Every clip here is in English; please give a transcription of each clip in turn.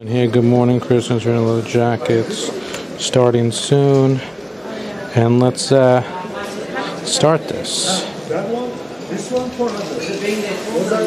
And here, good morning, Christians. We're in Leather Jackets, starting soon, and let's uh, start this. That one, this one, 400. Those are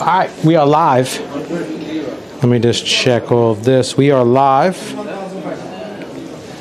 All right, we are live. Let me just check all of this. We are live.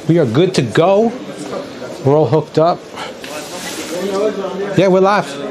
We are good to go. We're all hooked up. Yeah, we're live.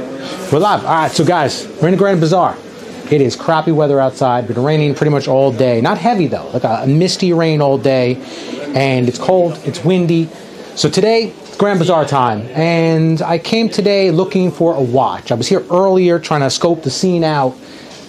We're live. All right, so guys, we're in the Grand Bazaar. It is crappy weather outside. Been raining pretty much all day. Not heavy though, like a misty rain all day, and it's cold. It's windy. So today, Grand Bazaar time, and I came today looking for a watch. I was here earlier trying to scope the scene out,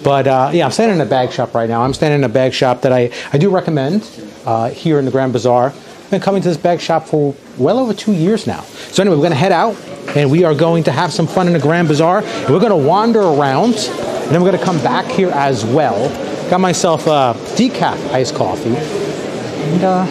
but uh, yeah, I'm standing in a bag shop right now. I'm standing in a bag shop that I, I do recommend uh, here in the Grand Bazaar. I've been coming to this bag shop for well over two years now. So anyway, we're gonna head out and we are going to have some fun in the Grand Bazaar. We're gonna wander around and then we're gonna come back here as well. Got myself a decaf iced coffee. And uh,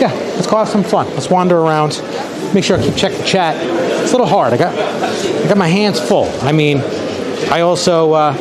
yeah, let's go have some fun. Let's wander around. Make sure I keep checking the chat. It's a little hard. I got I got my hands full. I mean, I also uh,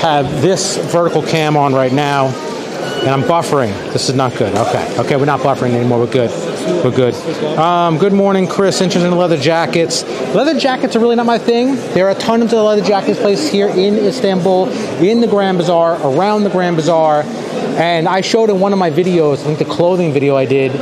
have this vertical cam on right now, and I'm buffering. This is not good. Okay, okay, we're not buffering anymore. We're good. We're good. Um, good morning, Chris. Interested in leather jackets. Leather jackets are really not my thing. There are tons of leather jackets places here in Istanbul, in the Grand Bazaar, around the Grand Bazaar. And I showed in one of my videos, I think the clothing video I did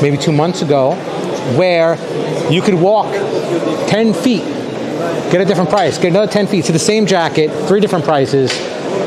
maybe two months ago, where you could walk 10 feet, get a different price, get another 10 feet, see the same jacket, three different prices.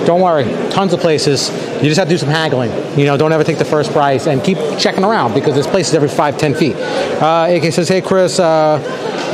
Don't worry, tons of places. You just have to do some haggling. You know, don't ever take the first price and keep checking around because this place is every five, ten feet. Uh, AK says, hey, Chris, uh,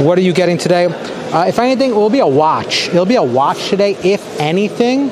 what are you getting today? Uh, if anything, it will be a watch. It'll be a watch today, if anything,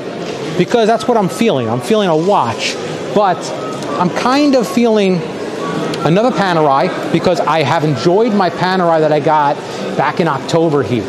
because that's what I'm feeling. I'm feeling a watch. But I'm kind of feeling another Panerai because I have enjoyed my Panerai that I got back in October here.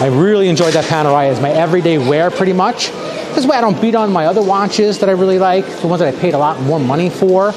I really enjoyed that Panerai as my everyday wear pretty much. This way I don't beat on my other watches that I really like, the ones that I paid a lot more money for.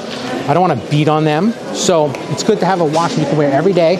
I don't want to beat on them. So it's good to have a watch that you can wear every day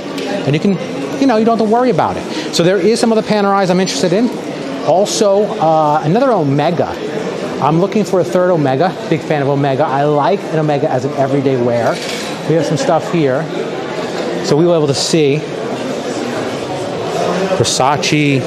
and you can, you know, you don't have to worry about it. So there is some other Panerais I'm interested in. Also, uh, another Omega. I'm looking for a third Omega. Big fan of Omega. I like an Omega as an everyday wear. We have some stuff here. So we were able to see Versace,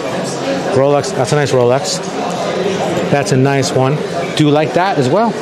Rolex. That's a nice Rolex. That's a nice one. Do you like that as well?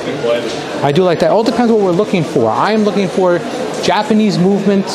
I do like that. All depends what we're looking for. I am looking for Japanese movement.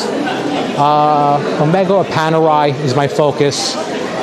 Uh, Omega or Panerai is my focus.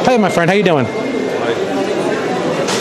Hey, my friend, how you doing?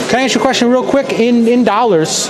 Can I ask you a question real quick? In in dollars.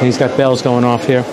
He's got bells going off here.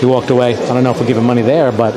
He walked away. I don't know if we're giving money there, but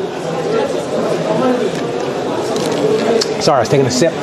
sorry, I was taking a sip.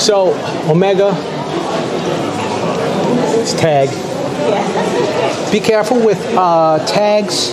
So Omega, it's tag. Be careful with uh, tags,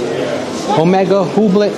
Omega, Hublot.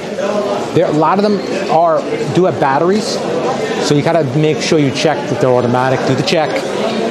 There, a lot of them are do have batteries, so you gotta make sure you check that they're automatic. Do the check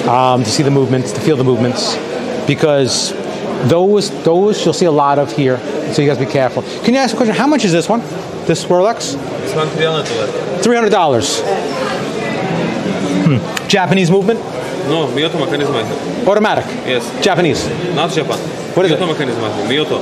um, to see the movements, to feel the movements, because those those you'll see a lot of here. So you guys be careful. Can you ask a question? How much is this one? This Rolex? This one 300 dollars. Three hundred dollars. Hmm. Japanese movement, No, Miyoto mechanism I have. automatic. Yes. Japanese. Not Japan. What is Miyota it? mechanism I have. Miyota.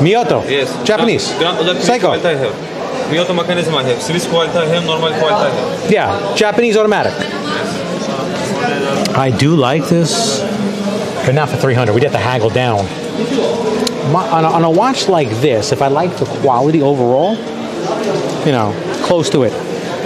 Miyoto. Yes. Japanese. Grand, Grand electric Seiko. quality I have. Miyota mechanism I have. Swiss quality I have. Normal quality I have. Yeah, Japanese automatic. I do like this, but not for 300. We'd have to haggle down. My, on, a, on a watch like this, if I like the quality overall, you know, close to it.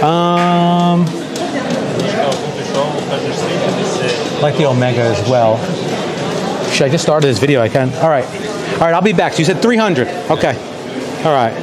Um, like the Omega as well. Should I just started this video? I can. All right. All right, I'll be back. So you said 300. Okay. All right.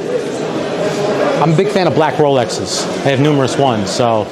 I'm a big fan of black Rolexes. I have numerous ones, so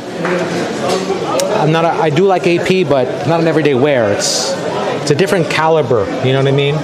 I'm not. A, I do like AP, but not an everyday wear. It's it's a different caliber. You know what I mean?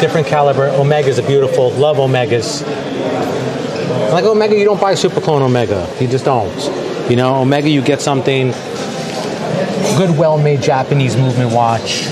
Different caliber. Omegas are beautiful. Love Omegas. Like Omega, you don't buy Super Clone Omega. You just don't. You know, Omega, you get something good, well-made Japanese movement watch.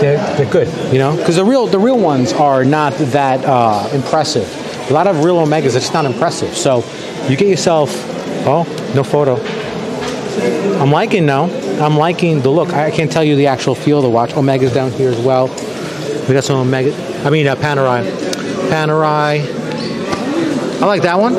They're, they're good, you know, because the real the real ones are not that uh, impressive. A lot of real Omegas, it's not impressive. So you get yourself, oh, no photo. I'm liking now. I'm liking the look. I can't tell you the actual feel of the watch. Omega's down here as well. We got some Omega. I mean, uh, Panerai. Panerai. I like that one.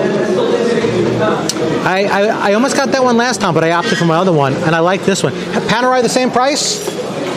I, I I almost got that one last time, but I opted for my other one, and I like this one. Panerai the same price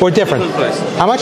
or different? Different price. How much?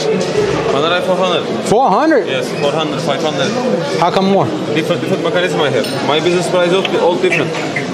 Panerai 400. Four hundred. Yes, 400, 500. How come more? Different, different mechanism I have. My business price all, all different.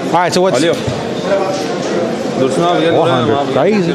All right. So what's Alo. Dursun abi gel 400. abi. Crazy.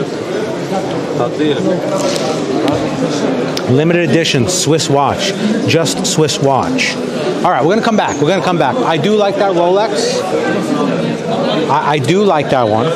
Limited edition Swiss watch. Just Swiss watch. All right, we're gonna come back. We're gonna come back. I do like that Rolex. I, I do like that one.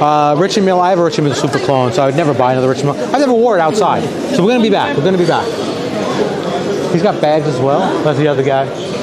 Uh, Richard Mille. I have a Richard Mille Super Clone, so I would never buy another Richard Mille. I've never wore it outside, so we're gonna be back. We're gonna be back. He's got bags as well. That's the other guy.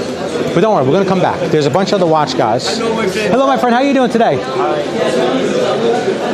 But don't worry, we're gonna come back. There's a bunch of other watch guys. Hello, my friend. How are you doing today?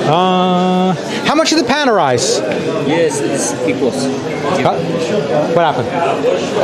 Uh, how much are the Panerais? Yes, it's equals. Huh? What happened?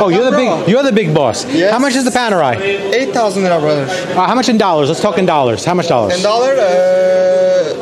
Oh, you're the big you're the big boss. Yes. How much is the Panerai? 8,000 lira brother. Uh, how much in dollars? Let's talk in dollars. How much dollars? And dollar, uh,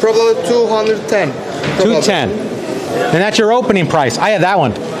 probably two hundred ten. Two ten. And that's your opening price. I had that one You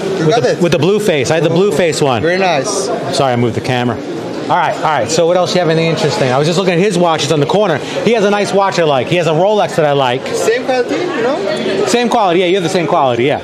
with got the, it? with the blue face. I had the blue face one. Very nice. Sorry, I moved the camera. All right, all right. So what else you have anything interesting? I was just looking at his watches on the corner. He has a nice watch I like. He has a Rolex that I like. Same quality, you know? Same quality. Yeah, you have the same quality. Yeah.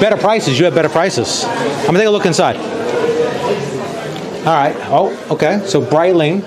Better prices. You have better prices. I'm gonna take a look inside. All right. Oh, okay. So Breitling.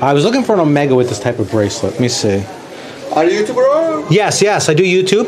I was looking for an Omega with this type of bracelet. Let me see. Are you a YouTuber? Yes, yes, I do YouTube.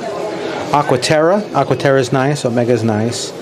Aquaterra. Aquaterra is nice. Omega is nice.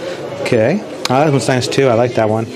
Okay. Oh, that one's nice too. I like that one.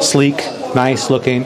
Sleek, nice looking.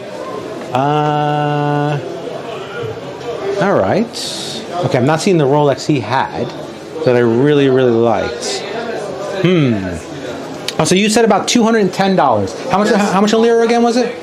Uh, all right. Okay, I'm not seeing the Rolex he had that I really, really liked. Hmm. Oh, so you said about two hundred and ten dollars. How much? How much a lira again was it?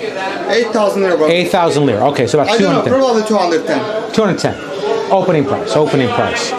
8,000 lira. Eight thousand lira. Okay, so about I don't know, probably 210. Two hundred ten. Opening price. Opening price.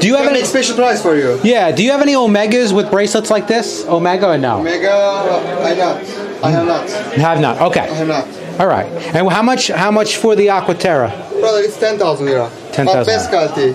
Do you have any? special price for you. Yeah. Do you have any Omegas with bracelets like this? Omega or no? Omega, uh, I not. I have not. Have not. Okay. I have not. All right. And how much? How much for the Aquaterra? Brother, it's 10,000 lira. 10,000 But best quality.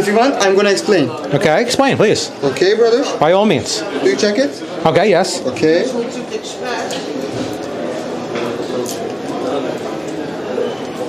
If you want, I'm gonna explain. Okay. Explain, please. Okay, brother? By all means. Do you check it? Okay. Yes. Okay.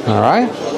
All right.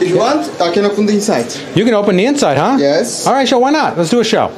If you want, I can open the inside. You can open the inside, huh? Yes. All right. Sure. Why not? Let's do a show.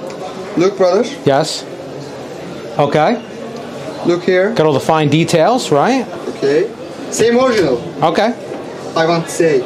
Look, brother. Yes. Okay. Look here. Got all the fine details, right? Okay. Same original. Okay. I want to say.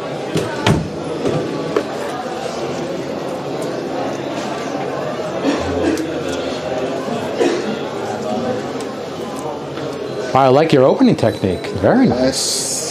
I like your opening technique. Very nice. Yes.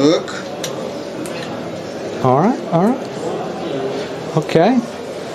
Look. All right. All right. Okay.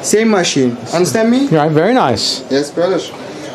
Same machine. Understand me? All right. Very nice. Yes, brother.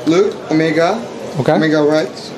Look, Omega. Okay. Omega right.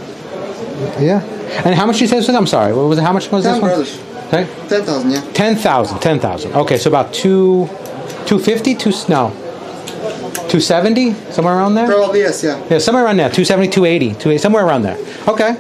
Yeah. And how much you say this? I'm sorry. What was it? How much was this Ten, one? brother. Okay. 10,000, yeah. 10,000, 10,000. Okay, so about two, 250, two, no, 270, somewhere around there? Probably yes, yeah. Yeah, somewhere around there, 270, 280, 280 somewhere around there. Okay.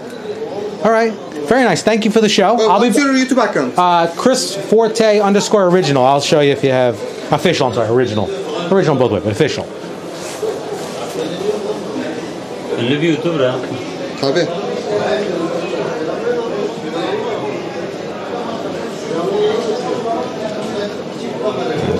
All right. Very nice. Thank you for the show. Oh, I'll be what's your YouTube account? uh, Chris Forte underscore original. I'll show you if you have official. I'm sorry, original. Original both ways, but official. Ünlü bir YouTuber ha. Tabii.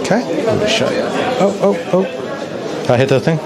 Okay. Let me show you. Oh, oh, oh. Did I hit the thing?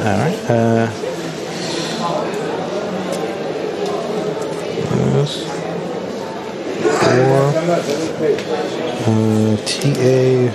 All right. Uh, this. Four. Uh, T A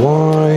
Y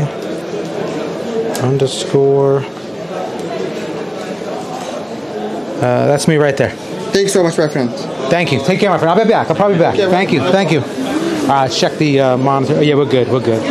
underscore. Uh, that's me right there. Thanks so much, my friend. Thank you. Take care, my friend. I'll be back. I'll probably be back. Okay, Thank you. Thank you. All right, check the uh, monitor. Oh, yeah, we're good. We're good.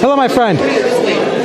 Hello, my friend. All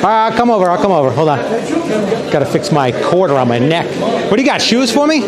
right, I'll come over. I'll come over. Hold on. Got to fix my cord around my neck. What do you got? Shoes for me?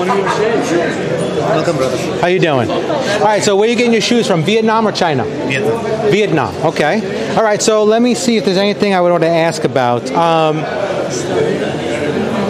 Welcome, brother. How you doing? All right. So, where are you getting your shoes from? Vietnam or China? Vietnam. Vietnam. Okay. All right. So let me see if there's anything I would want to ask about. Um,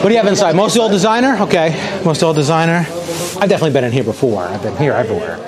What do you have inside? Mostly old designer? Okay. Mostly old designer. I've definitely been in here before. I've been here everywhere.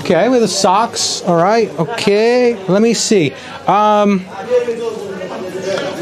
Okay, with the socks. All right. Okay. Let me see. Um,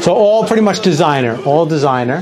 so all pretty much designer. All designer.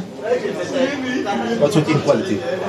What do you think quality? Wh-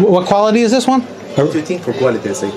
What quality is this one? What do you think for quality, I say?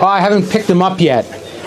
Oh, I haven't picked them up yet.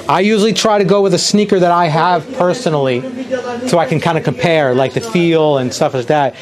I usually try to go with a sneaker that I have personally, so I can kind of compare, like the feel and stuff like that.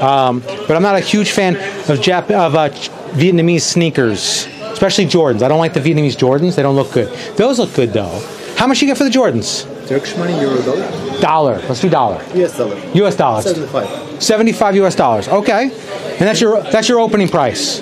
Um, but I'm not a huge fan of Jap- of uh, Vietnamese sneakers, especially Jordans. I don't like the Vietnamese Jordans; they don't look good. Those look good though. How much you get for the Jordans? Turkish money, euro, dollar? Dollar. Let's do dollar. US dollar. U.S. dollars. 75. 75 U.S. dollars. Okay, and that's your that's your opening price.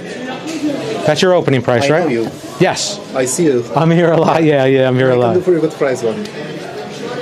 That's your opening price, I right? know you. Yes. I see you. I'm here a lot. Yeah, yeah, I'm here a I can lot. do for a good price one.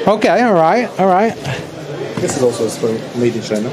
Okay, all right, all right. This is also from made in China.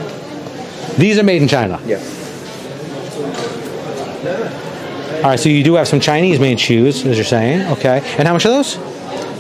These are made in China. Yeah. All right, so you do have some Chinese made shoes, as you're saying. Okay, and how much are those?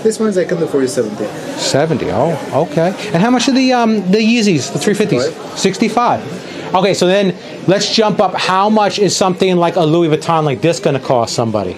This one's I can do for you 70. 70. Oh, okay. And how much are the um the Yeezys, the 350s? 65. Okay, so then let's jump up. How much is something like a Louis Vuitton like this going to cost somebody?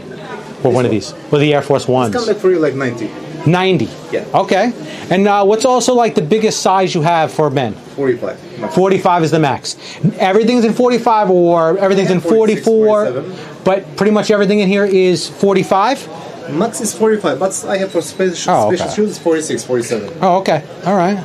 Or one of these? Or the Air Force Ones? Come back for you like 90. 90. Yeah. Okay. And uh, what's also like the biggest size you have for men? 45. max. 45 is the max. Everything's in 45 or everything's in 44, but pretty much everything in here is 45? Max is 45, but I have for special, Oh, special shoes 46, 47. Oh, okay. All right.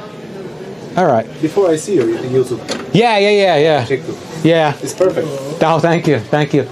All right. Before I see you in YouTube, Yeah, yeah, yeah, yeah. check. Yeah. It's perfect. Oh, thank you. Thank you.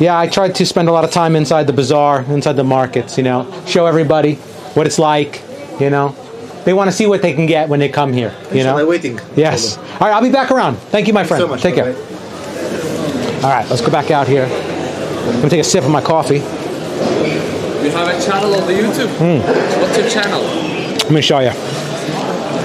Yeah, I tried to spend a lot of time inside the bazaar, inside the markets, you know, show everybody what it's like, you know. They want to see what they can get when they come here, you I'm know. waiting. Yes. All right, I'll be back around. Thank you, my friend. so much. Take care. Bye-bye. All right, let's go back out here. I'm gonna take a sip of my coffee. You have a channel on the YouTube. Hmm. What's your channel? Let me show you.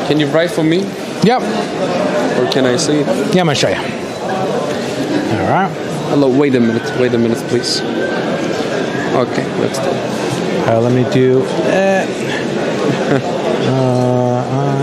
Can you write for me, Yep. or can I see it? Yeah, I'm gonna show you. All right. Hello. Wait a minute. Wait a minute, please. Okay, let's do. it. All right, let me do that. uh, uh,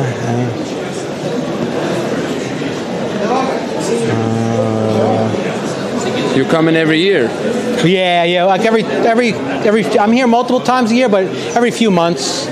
You come in every year. uh. Yeah, yeah. Like every, every, every. I'm here multiple times a year, but every few months,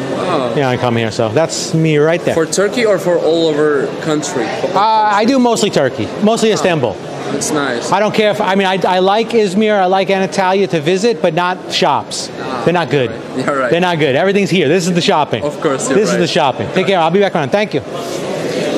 yeah, I come here. So that's me right there. For Turkey or for all over country? Uh, I do mostly Turkey, mostly Istanbul. It's nice. I don't care if I mean I, I like Izmir, I like Anatolia to visit, but not shops. They're not good. You're right. They're not good. Everything's here. This is the shopping. Of course, This is the shopping. Take care. I'll be back around. Thank you.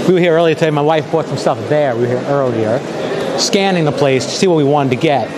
We were here earlier today. My wife bought some stuff there. We were here earlier, scanning the place to see what we wanted to get.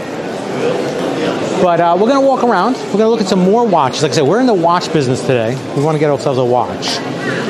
But uh, we're gonna walk around. We're gonna look at some more watches. Like I said, we're in the watch business today. We want to get ourselves a watch.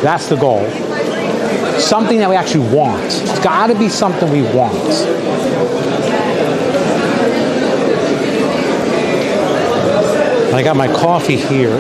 That's the goal. Something that we actually want. It's got to be something we want. I got my coffee here.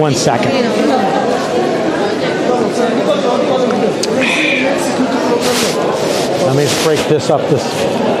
One second. Let me break this up. This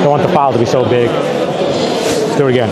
don't want the file to be so big. Do it again.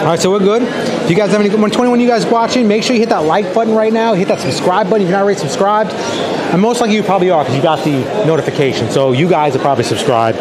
All right, so we're good. If you guys have any, when 21 you guys watching, make sure you hit that like button right now. Hit that subscribe button if you're not already subscribed. And most likely you probably are because you got the notification. So you guys are probably subscribed.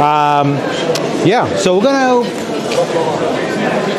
Um, yeah, so we're gonna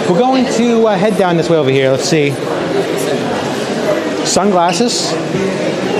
we're going to uh, head down this way over here. Let's see. Sunglasses.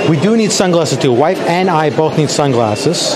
We do need sunglasses too. Wife and I both need sunglasses.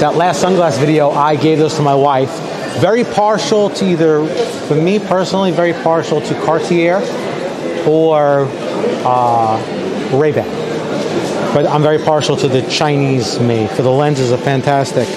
That last sunglass video, I gave those to my wife. Very partial to either, for me personally, very partial to Cartier or uh, Ray-Ban. But I'm very partial to the Chinese made, for the lenses are fantastic.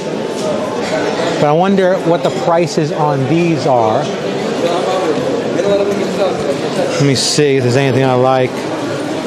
But I wonder what the prices on these are. Let me see if there's anything I like.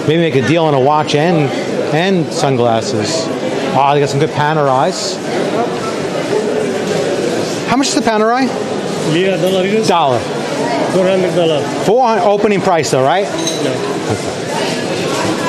Maybe make a deal on a watch and and sunglasses. Oh, they got some good Panerais. How much is the Panerai? Lira dollar Dollar. four hundred dollar. 400 opening price though, right?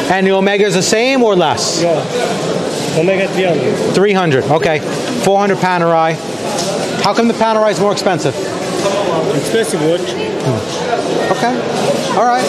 And the Omega is the same or less? Yeah. Omega three hundred. 300. Okay. 400 Panerai. How come the Panerai is more expensive? Expensive watch. Okay. All right.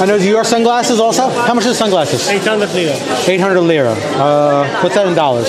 And those are your sunglasses also? How much are the sunglasses? 800 lira. 800 lira. Uh, what's that in dollars?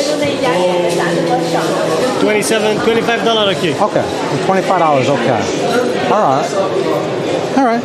27, 25 dollar okay. Okay, $25, okay. All right. All right.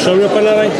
Show me your right?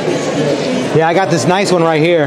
Yeah, I got this nice one right here.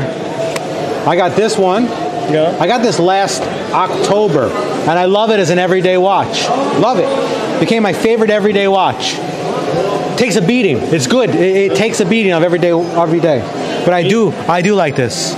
I got this one. Yeah. I got this last October, and I love it as an everyday watch. Love it. Became my favorite everyday watch. Takes a beating. It's good. It, it takes a beating of every day, every day. But I do, I do like this.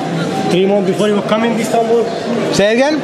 Three months before you come in Istanbul. Say it again.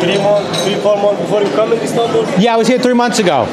Three months, three, four months before you come in Istanbul. Yeah, I was here three months ago.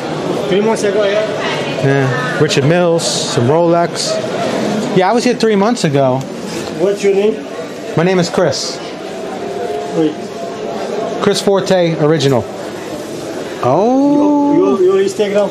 Three months ago, yeah. Yeah, Richard Milles, some Rolex. Yeah, I was here three months ago. What's your name? My name is Chris. Wait. Cris4tay, original. Oh. Your, your Instagram?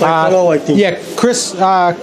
Like Uh, follow, I think. Yeah, Chris. Uh,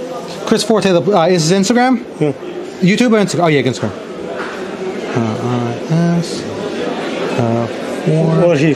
Cris4tay. The, uh, is his Instagram? Yeah. YouTube or Instagram? Oh yeah, Instagram. Uh, uh, yes. Uh, Or here.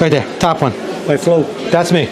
right there, top one. I flow. That's me.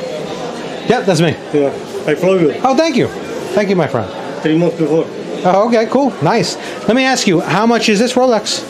Yep, that's me. Yeah. I flow you. Oh, thank you, thank you, my friend. Three months before. Oh, okay, cool, nice. Let me ask you, how much is this Rolex?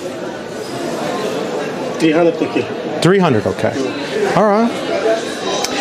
300 okay. Three hundred. Okay. All right.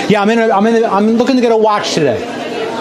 Yeah, I'm in. A, I'm in. A, I'm looking to get a watch today.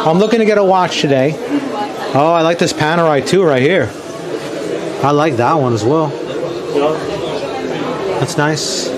I'm looking to get a watch today. Oh, I like this Panerai too, right here. I like that one as well. Yeah. That's nice.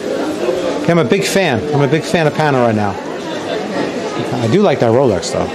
I'm a big fan. I'm a big fan of Panerai right now. I do like that Rolex though.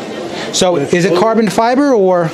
So, is it carbon fiber or?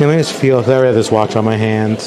Let me just feel. There, I have this watch on my hand.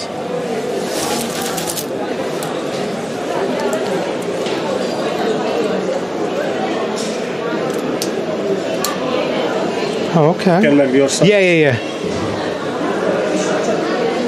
Oh, okay. Can maybe your son. Yeah, yeah, yeah.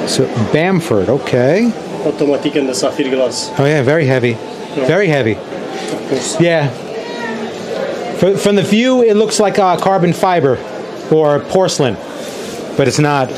So Bamford, okay. Automatic and the sapphire glass. Oh yeah, very heavy, very heavy. Yeah. Fr- From the view, it looks like uh, carbon fiber or porcelain, but it's not.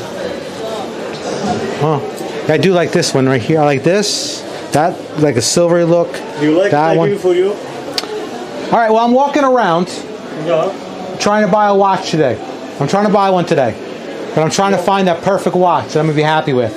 Oh, I do like this one right here. I like this. That like a silvery look. Do you like that one? for you? All right. Well, I'm walking around Yeah. trying to buy a watch today. I'm trying to buy one today, but I'm trying to find that perfect watch that I'm gonna be happy with.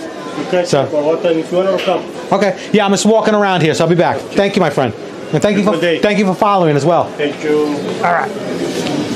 Can So- what time if you want to come. Okay. Yeah, I'm just walking around here, so I'll be back. Thank you, my friend, and thank you for thank you for following as well. Thank you. All right.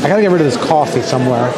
I gotta get rid of this coffee somewhere.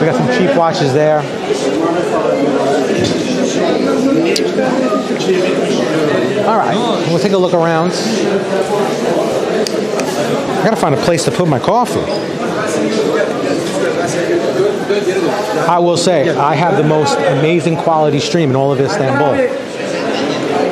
We got some cheap watches there. All right, we'll take a look around. I gotta find a place to put my coffee. I will say, I have the most amazing quality stream in all of Istanbul.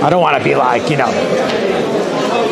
I don't want to be like, you know,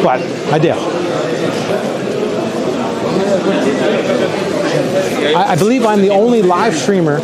but I do. I, I believe I'm the only live streamer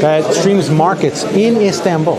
that streams markets in Istanbul.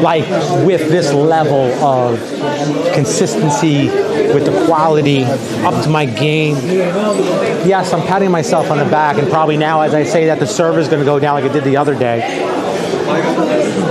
Like with this level of consistency, with the quality, up to my game. Yes, I'm patting myself on the back, and probably now, as I say that, the server's going to go down like it did the other day.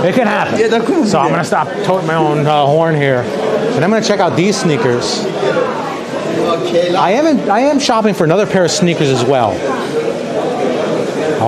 It can happen. So I'm going to stop toting my own uh, horn here, and I'm going to check out these sneakers. I am I am shopping for another pair of sneakers as well.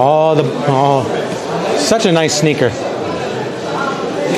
Oh, the oh, such a nice sneaker.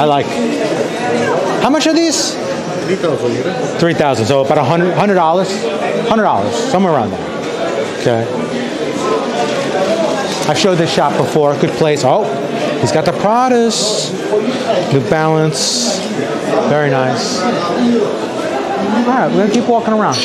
I like. How much are these? Three thousand. Three thousand. So about a hundred hundred dollars, hundred dollars, somewhere around there. Okay. I've showed this shop before. Good place. Oh, he's got the Pradas, New Balance. Very nice. All right, we're gonna keep walking around.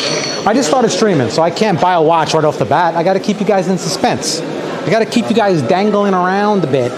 I just started streaming, so I can't buy a watch right off the bat. I got to keep you guys in suspense. I got to keep you guys dangling around a bit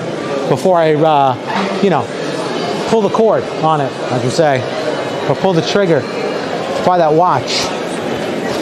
before I, uh, you know, pull the cord on it, as you say, or pull the trigger to buy that watch.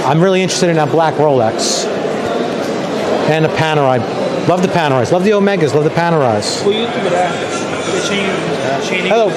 I'm really interested in that black Rolex and the Panerai. Love the Panerais. Love the Omegas. Love the Panerais. Bu YouTuber'a şeyin, şeyine Hello.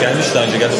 Gelmiş daha önce geldim.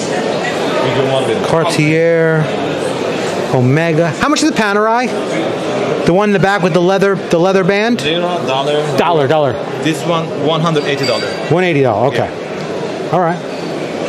Videom var benim. Cartier, Omega. How much is the Panerai? The one in the back with the leather, the leather band. Zero dollar. Dollar, dollar. This one 180 dollar. One eighty dollars. Okay. All right.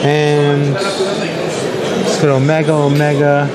And let's go to Omega, Omega.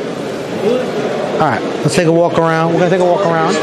All right, let's take a walk around. We're gonna take a walk around.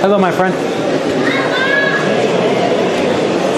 Hello, my friend.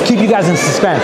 Keep you guys in suspense.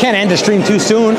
Can't end the stream too soon.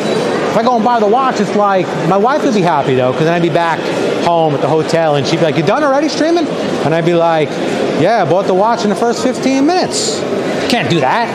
If I go and buy the watch, it's like my wife would be happy though, because then I'd be back home at the hotel, and she'd be like, "You done already streaming?" And I'd be like, "Yeah, I bought the watch in the first 15 minutes." Can't do that.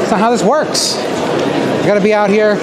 That's not how this works. I gotta be out here,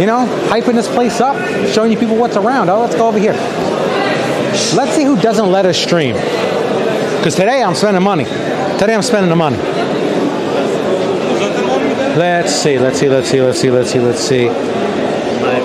you know, hyping this place up, showing you people what's around. Oh, let's go over here. Let's see who doesn't let us stream. Because today I'm spending money. Today I'm spending the money. Let's see, let's see, let's see, let's see, let's see, let's see.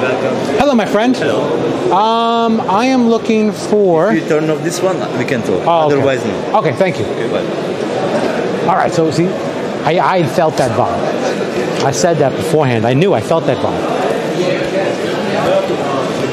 Hello, my friend. Um, I am looking for. If you turn off this one, we can talk. Oh, okay. Otherwise, no. Okay, thank you. Okay, bye. All right, so see, I, I felt that vibe. I said that beforehand. I knew I felt that vibe.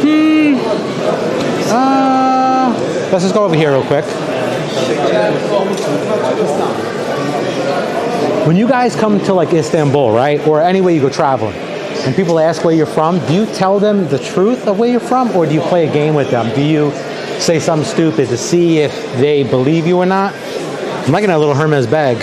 Hmm. Uh, let's just go over here real quick. When you guys come to like Istanbul, right, or anywhere you go traveling, and people ask where you're from, do you tell them the truth of where you're from, or do you play a game with them? Do you say something stupid to see if they believe you or not? I'm liking that little Hermes bag.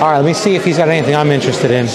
All right, let me see if he's got anything I'm interested in.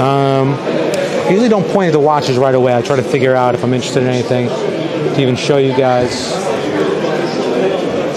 Um, I usually don't point at the watches right away. I try to figure out if I'm interested in anything to even show you guys.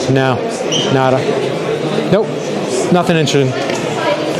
No, nada. Nope, nothing interesting.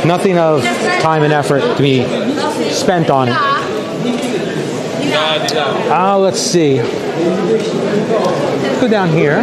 Nothing of time and effort to be spent on it. Oh, let's see. Go down here.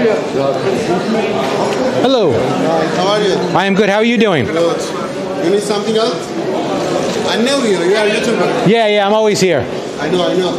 Hello. How are you? I am good. How are you doing? Good. You need something else? I know you. You are a YouTuber. Yeah, yeah, I'm always here. I know, I know.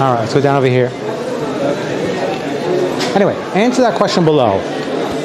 All right, let's go down over here. Anyway, answer that question below.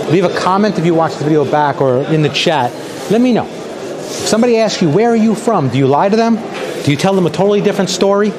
Leave a comment if you watch the video back or in the chat. Let me know. If somebody asks you, where are you from? Do you lie to them? Do you tell them a totally different story?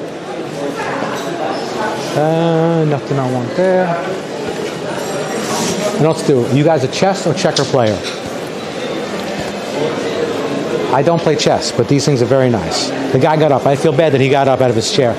Uh, nothing I want there. And let's do, you guys a chess or checker player? I don't play chess, but these things are very nice. The guy got up. I feel bad that he got up out of his chair.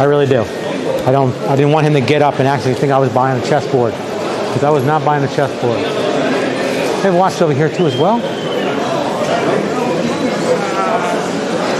I really do. I don't. I didn't want him to get up and actually think I was buying a chessboard, because I was not buying a chessboard. They have a watch over here too as well.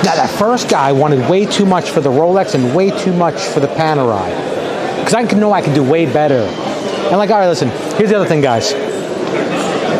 Now that first guy wanted way too much for the Rolex and way too much for the Panerai, because I can know I can do way better. And like, all right, listen. Here's the other thing, guys.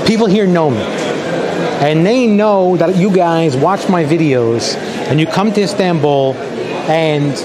People here know me and they know that you guys watch my videos and you come to Istanbul and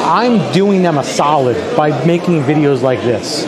I'm doing them a solid by making videos like this.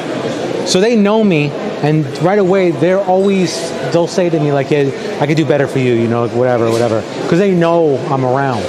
So they know me and right away they're always they'll say to me like yeah, I could do better for you, you know, whatever, whatever, because they know I'm around.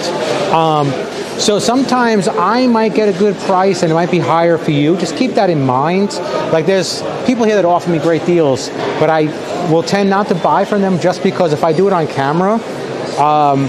Um, so sometimes I might get a good price and it might be higher for you. Just keep that in mind. Like there's people here that offer me great deals, but I will tend not to buy from them just because if I do it on camera, um,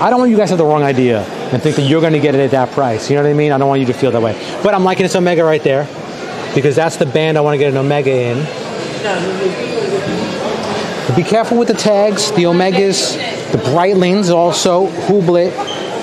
I don't want you guys to have the wrong idea and think that you're going to get it at that price. You know what I mean? I don't want you to feel that way. But I'm liking this Omega right there because that's the band I want to get an Omega in. But be careful with the tags, the Omegas, the Breitlings also, Hublot.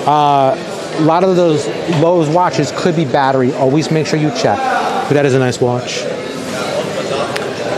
Uh, a lot of those Lowe's watches could be battery. Always make sure you check. But that is a nice watch.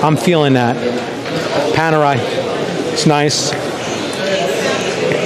I'm feeling that. Panerai. It's nice.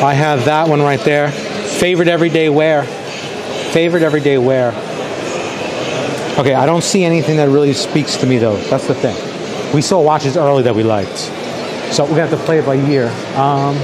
I have that one right there. Favorite everyday wear. Favorite everyday wear. Okay, I don't see anything that really speaks to me though. That's the thing. We saw watches early that we liked. So we're gonna have to play it by ear. Um,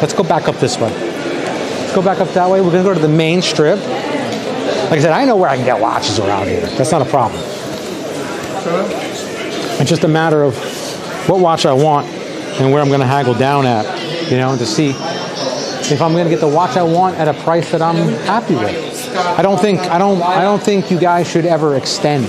let's go back up this way. Let's go back up that way. We're gonna go to the main strip. Like I said, I know where I can get watches around here. That's not a problem. It's just a matter of what watch I want and where I'm going to haggle down at, you know, to see if I'm going to get the watch I want at a price that I'm happy with. I don't think I don't I don't think you guys should ever extend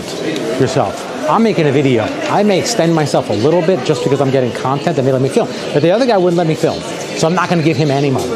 yourself. I'm making a video. I may extend myself a little bit just because I'm getting content that may let me film. But the other guy wouldn't let me film. So I'm not going to give him any money.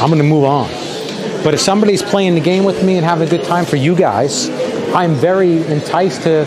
I'm going to move on. But if somebody's playing the game with me and having a good time for you guys, I'm very enticed to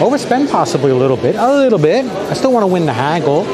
overspend possibly a little bit, a little bit. I still want to win the haggle,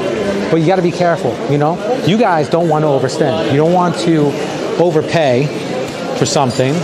but you got to be careful. You know, you guys don't want to overspend. You don't want to overpay for something.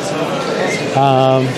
Um,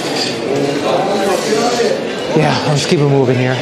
Yeah, let's keep it moving here.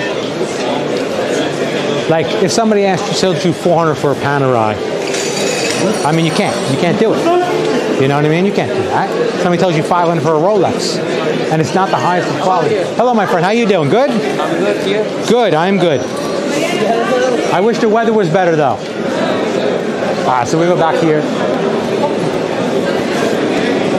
Like, if somebody asked you to do 400 for a Panerai, I mean, you can't. You can't do it. You know what I mean? You can't do that. Somebody tells you 500 for a Rolex, and it's not the highest of quality. Hello, my friend. How you doing? Good? I'm good here. Good. I'm good. I wish the weather was better, though. Ah, so we go back here.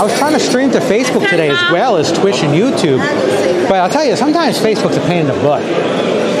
I was trying to stream to Facebook today as well as Twitch and YouTube, but I'll tell you, sometimes Facebook's a pain in the butt.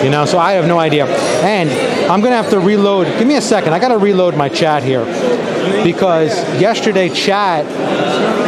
You know, so I have no idea. And I'm gonna have to reload. Give me a second. I gotta reload my chat here because yesterday chat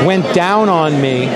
went down on me.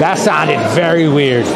That sounded very weird.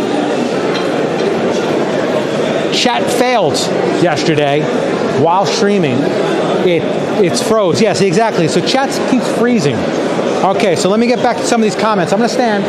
Chat failed yesterday while streaming. It it's froze. Yes, exactly. So chat keeps freezing. Okay, so let me get back to some of these comments. I'm gonna stand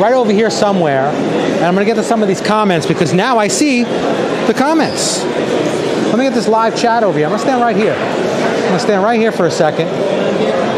right over here somewhere, and I'm gonna get to some of these comments because now I see the comments. Let me get this live chat over here. I'm gonna stand right here. I'm gonna stand right here for a second.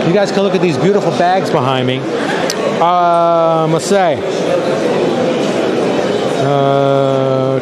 You guys can look at these beautiful bags behind me. Um, let's say. Uh,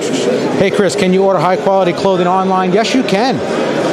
hey Chris, can you order high quality clothing online? Yes, you can.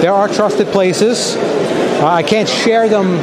There are trusted places. Uh, I can't share them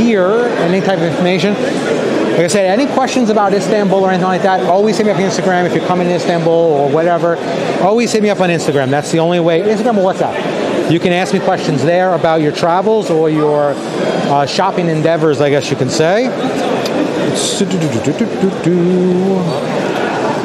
here, any type of information. Like I said, any questions about Istanbul or anything like that, always hit me up on Instagram if you're coming to Istanbul or whatever. Always hit me up on Instagram. That's the only way. Instagram or WhatsApp. You can ask me questions there about your travels or your uh, shopping endeavors, I guess you can say.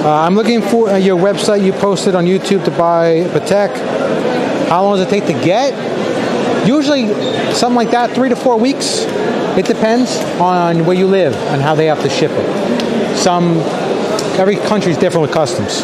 Uh, I'm looking for uh, your website you posted on YouTube to buy Patek. How long does it take to get? Usually, something like that, three to four weeks. It depends on where you live and how they have to ship it. Some, every country is different with customs.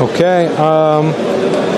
Okay. Um,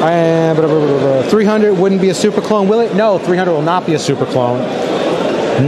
I, blah, blah, blah, blah. 300 wouldn't be a super clone, will it? No, 300 will not be a super clone.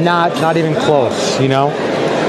Not, not even close. You know,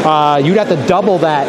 uh, you'd have to double that.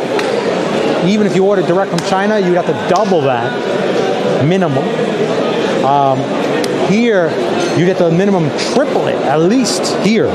Even if you ordered direct from China, you'd have to double that minimum. Um, here, you get the minimum triple it at least here.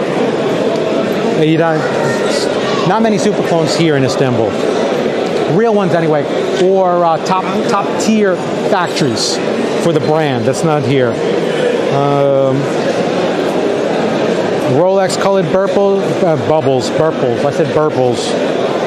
You not many super clones here in Istanbul. Real ones anyway, or uh, top top tier factories for the brand. That's not here. Um, Rolex colored burple, uh, bubbles, burples. I said burples.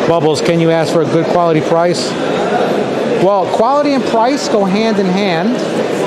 Bubbles. Can you ask for a good quality price? Well, quality and price go hand in hand.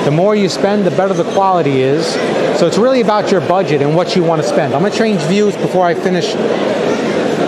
The more you spend, the better the quality is. So it's really about your budget and what you want to spend. I'm going to change views before I finish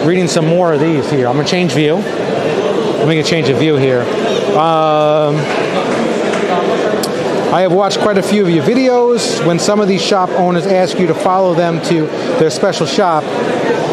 reading some more of these here. I'm going to change view. Let me change of view here. Um, I have watched quite a few of your videos. When some of these shop owners ask you to follow them to their special shop,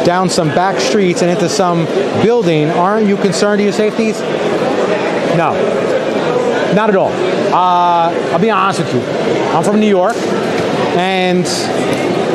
down some back streets and into some building, aren't you concerned to your safeties? No, not at all. Uh, I'll be honest with you. I'm from New York, and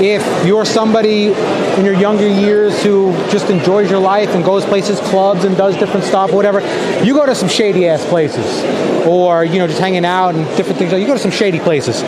if you're somebody in your younger years who just enjoys your life and goes places, clubs, and does different stuff, whatever, you go to some shady ass places, or you know, just hanging out and different things. You go to some shady places.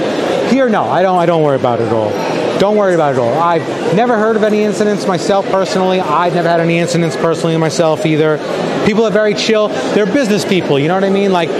Here, no, I don't. I don't worry about it at all. Don't worry about it at all. I've never heard of any incidents myself personally. I've never had any incidents personally myself either. People are very chill. They're business people. You know what I mean? Like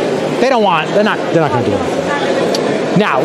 they don't want. They're not. They're not going to do anything. Now,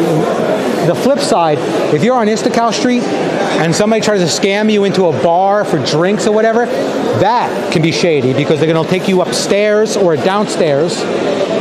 the flip side, if you're on Istiklal Street and somebody tries to scam you into a bar for drinks or whatever, that can be shady because they're going to take you upstairs or downstairs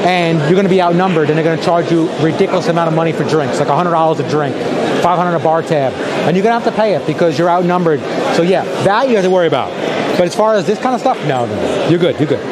and you're going to be outnumbered and they're going to charge you ridiculous amount of money for drinks, like $100 a drink, 500 a bar tab, and you're going to have to pay it because you're outnumbered. So yeah, that you have to worry about. But as far as this kind of stuff, no, no, you're good, you're good.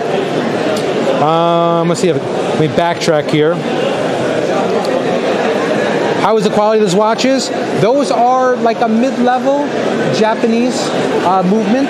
Um, let's see, let me backtrack here. How is the quality of those watches? Those are like a mid-level Japanese uh, movement.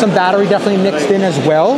Some battery definitely mixed in as well.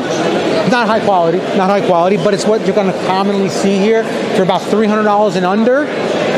Not high quality, not high quality, but it's what you're going to commonly see here for about $300 and under.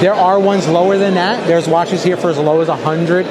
There are ones lower than that. There's watches here for as low as 100.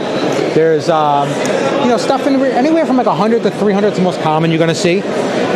There's um, you know stuff in, anywhere from like 100 to 300 is the most common you're going to see.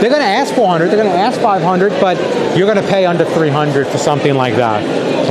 They're going to ask 400, they're going to ask 500, but you're going to pay under 300 for something like that.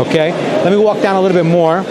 Okay? Let me walk down a little bit more.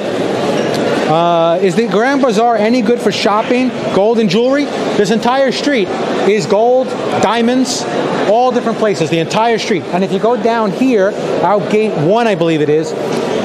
Uh, is the Grand Bazaar any good for shopping gold and jewelry? This entire street is gold, diamonds, all different places. The entire street. And if you go down here, out gate one, I believe it is,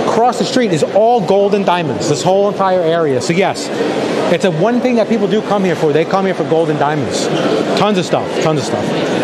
across the street is all gold and diamonds. This whole entire area. So yes, it's a one thing that people do come here for. They come here for gold and diamonds. Tons of stuff. Tons of stuff.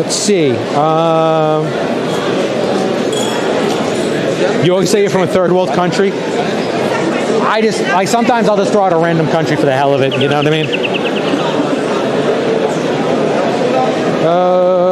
Let's see. Um, you always say you're from a third world country. I just like sometimes I'll just throw out a random country for the hell of it. You know what I mean? Uh.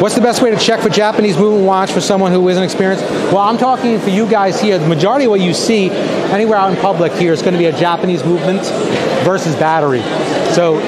What's the best way to check for Japanese movement watch for someone who isn't experienced? Well, I'm talking for you guys here. The majority of what you see anywhere out in public here is going to be a Japanese movement versus battery. So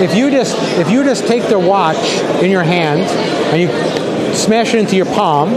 if you just if you just take the watch in your hand and you smash it into your palm,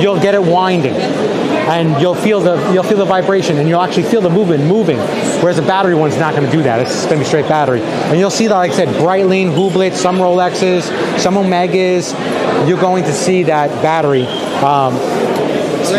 you'll get it winding, and you'll feel the you'll feel the vibration, and you'll actually feel the movement moving. Whereas the battery one's not going to do that; it's going to be straight battery. And you'll see that, like I said, Breitling, Hublot, some Rolexes, some Omegas. You're going to see that battery. Um,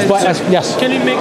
but as- yes. Can you make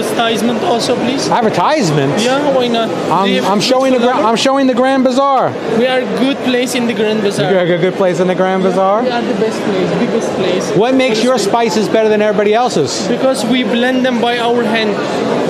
advertisement also, please? Advertisement. Yeah, why not? I'm, I'm showing the gra- I'm showing the Grand Bazaar. We are a good place in the Grand Bazaar. You're a good place in the Grand Bazaar. We are the best place, biggest place. What makes your spices better than everybody else's? Because we blend them by our hand.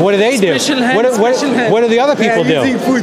What do they do? Special hand, what, do- what, special what do the other people do? food.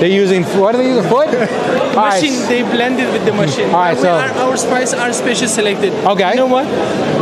They're using what are they using? Foot? All right. Machine, they blend it with the machine. All right, so- are, our spice are special selected. Okay. You know what?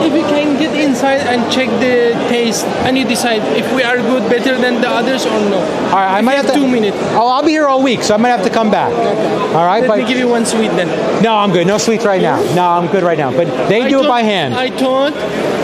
If you can get inside and check the taste, and you decide if we are good, better than the others or no. All right, I might have to. two minutes. Oh, I'll be here all week, so I might have to come back. Okay. All right, Let but me give you one sweet then. no, I'm good. No sweets right now. No, I'm good right now. But they I do it by hand. I thought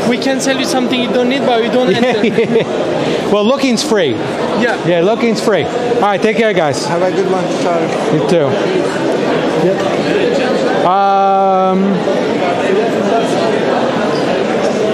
we can sell you something you don't need, but we don't enter. well, looking's free. Yeah. Yeah, looking's free. All right, take care, guys. Have a good one, Charles. You too. Um,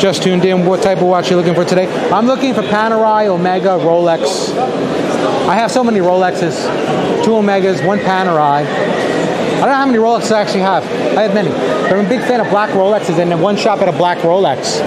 just tuned in. What type of watch are you looking for today? I'm looking for Panerai, Omega, Rolex. I have so many Rolexes, two Omegas, one Panerai. I don't know how many Rolexes I actually have. I have many. But I'm a big fan of black Rolexes, and then one shop at a black Rolex.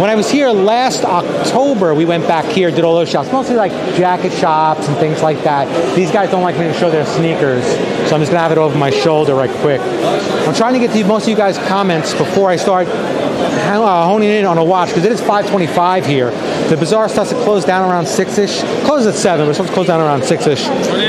When I was here last October, we went back here, did all those shops, mostly like jacket shops and things like that. These guys don't like me to show their sneakers, so I'm just gonna have it over my shoulder right quick. I'm trying to get to most of you guys' comments before I start uh, honing in on a watch because it is 5:25 here. The bazaar starts to close down around six-ish. Closes at seven, but it's supposed to close down around six-ish.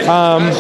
Um,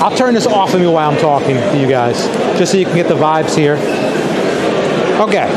I'll turn this off of me while I'm talking to you guys, just so you can get the vibes here. Okay.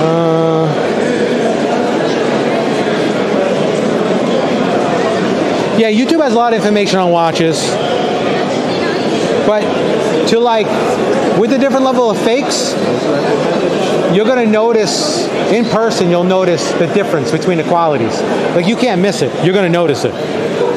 Uh, yeah, YouTube has a lot of information on watches, but to like with the different level of fakes, you're gonna notice in person. You'll notice the difference between the qualities. Like you can't miss it. You're gonna notice it,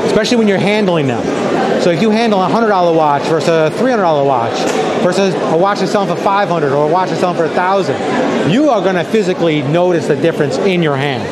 especially when you're handling them. So if you handle a hundred dollar watch versus a three hundred dollar watch versus a watch that's selling for five hundred or a watch that's selling for a thousand, you are going to physically notice the difference in your hand,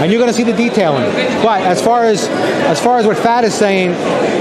and you're going to see the detailing. But as far as as far as what Fat is saying,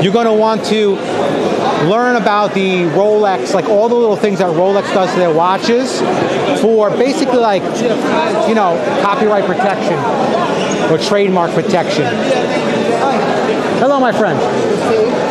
you're going to want to learn about the Rolex, like all the little things that Rolex does to their watches, for basically like you know copyright protection or trademark protection. Hello, my friend.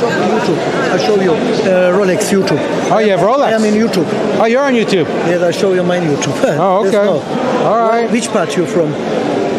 Shop on YouTube. I show you uh, Rolex YouTube. Oh, you have Rolex? I am in YouTube. Oh, you're on YouTube. Yes, I show you my YouTube. Oh, okay. go. All right. Which part you from?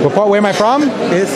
What part? Where am I from? Yes.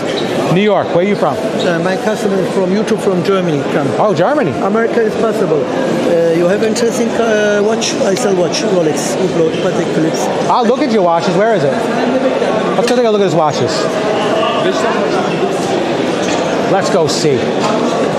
New York. Where are you from? Uh, my customer is from YouTube from Germany. Come. Oh, Germany. America is possible. Uh, you have interesting uh, watch? I sell watch. Rolex, Hublot, Patek Philippe. I'll look at your watches. Where is it? Let's go take a look at his watches. Let's go see.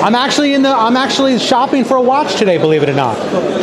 I'm actually in the. I'm actually shopping for a watch today. Believe it or not.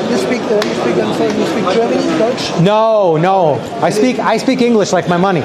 You speak, uh, you speak, I'm saying you speak German, Dutch. No, no. I speak. I speak English like my money.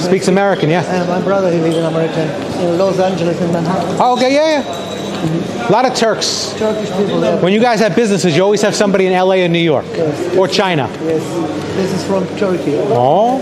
Speaks American. Yeah. Uh, my brother, he lives in America, in Los Angeles, in Manhattan. Oh, okay. Yeah, yeah. A lot of Turks. Turkish people, yeah. When you guys have businesses, you always have somebody in LA and New York or China. Yes. This is from Turkey. Oh,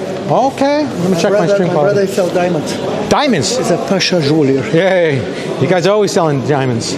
okay. Let me check my brother, string my quality. brother sells diamonds. Diamonds. He's a Pasha jeweler. Yay! You guys are always selling diamonds.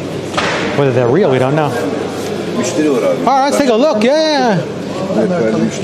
Whether they're real, we don't know. All right, let's take a look. Yeah.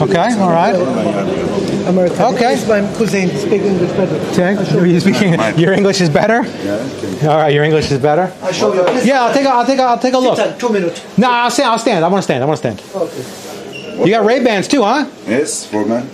Okay, all right. American. Okay. This is my cousin. Speak English better. Okay. You speaking, your English is better. Yeah. All right, your English is better. I'll show you. Please Yeah, I'll take a, I'll take a, I'll take a look. Down, Two minutes. No, I'll stand. I'll stand. I want to stand. I want to stand. Okay. You got Ray Bans too, huh? Yes, for men.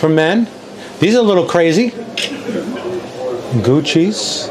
For men. These are a little crazy. Gucci's.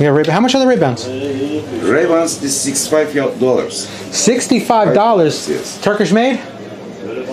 Yeah, Ray. How much are the Ray Bans? Ray-Bans is sixty-five dollars. Sixty-five dollars. Yes. Turkish made.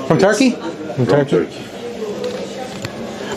From Turkey. From From Turkey. Turkey.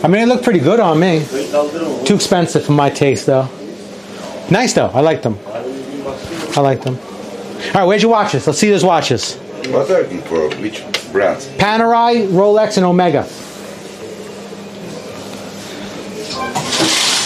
I mean, they look pretty good on me. Too expensive for my taste, though. Nice though. I like them. I like them. All right, where's your watches? Let's see those watches. What are you looking for? Which brand? Panerai, Rolex, and Omega.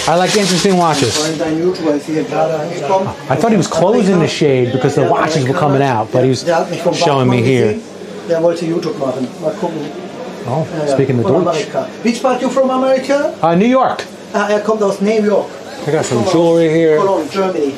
I like interesting watches. Dein YouTuber ist hier gerade angekommen. I thought he was closing the shade because the watches were coming out, but he was Der hat mich vom showing me here. Der wollte YouTube machen. Mal gucken. Oh, Ja, ja. speaking the Von Deutsch. Amerika. Which part you from America? Uh, New York. Ah, er kommt aus New York. I got some jewelry here. Cologne, Germany.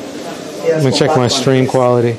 Er Let ist me check my stream quality.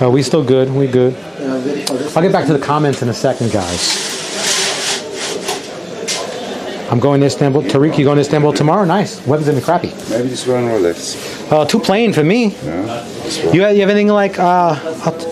Are we still good? We good? Ja, will ich mal das- I'll get back to the comments in a second, guys. I'm going to Istanbul. Tariq, you going to Istanbul tomorrow? Nice. Weather's gonna be crappy. Maybe just one Rolex. Uh, too plain for me. Yeah. You have, you have anything like uh,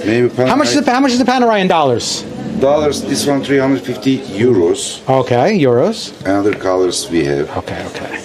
Maybe how much is the how much is the Panerai in dollars? Dollars? This one 350 euros. Okay, euros. Another colors we have. Okay, okay.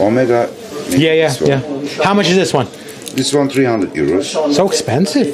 Omega. Yeah, yeah, yeah. How much is this one? This one 300 euros. So expensive.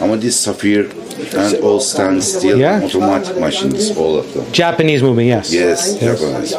And this sapphire and all stainless steel Yeah. automatic machines, all of them. Japanese movie, yes. Yes, Yes. Japanese.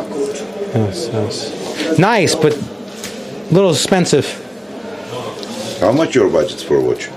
Yes, yes. Nice, but a little expensive. How much your budget for a watch?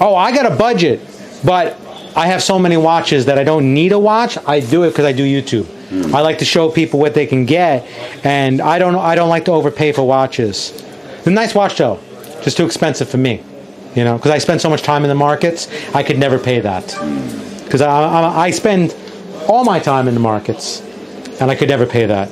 Oh, I got a budget, but I have so many watches that I don't need a watch. I do it because I do YouTube. Hmm. I like to show people what they can get, and I don't. I don't like to overpay for watches. The nice watch though, just too expensive for me. You know, because I spend so much time in the markets, I could never pay that. Hmm. Because I, I, I spend all my time in the markets, and I could never pay that.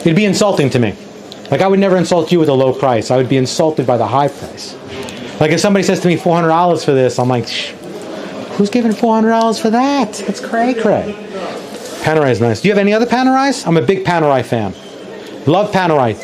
It'd be insulting to me. Like I would never insult you with a low price. I would be insulted by the high price. Like if somebody says to me four hundred dollars for this, I'm like, Shh, who's giving four hundred dollars for that? That's cray cray. Panerai is nice. Do you have any other Panerais? I'm a big Panerai fan. Love Panerai.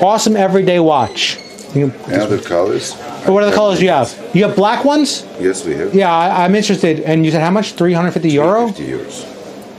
Awesome everyday watch. You can- Another colors? what other colors do you have? You have black ones? Yes, we have. Yeah, I, I'm interested. And you said how much? 350 euro? 50 euros.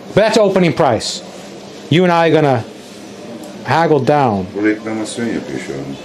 But that's opening price. You and I are gonna haggle down. Bu reklamasyon yapıyor şu an.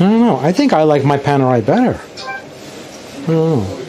I don't know. I think I like my Panerai better. I don't know.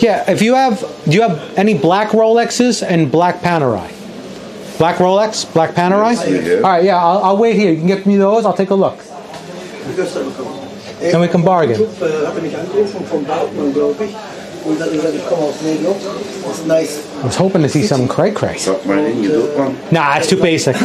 Yeah, if you have, do you have any black Rolexes and black Panerai? Black Rolex, black Panerai? Yes, we do. All right, yeah, I'll, I'll wait here. You can get me those. I'll take a look. Göster bekommen. And we can bargain. YouTube hatte mich angerufen vom Bartmann, glaube ich. Und dann gesagt, ich komme aus New York. Das ist nice. I was hoping to see some cray cray. Submarine, you don't want? Nah, that's too basic.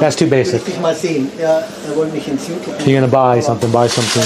That's too basic. Will ich dich mal sehen. Ja, wollte mich ins YouTube. You're gonna buy something, buy something.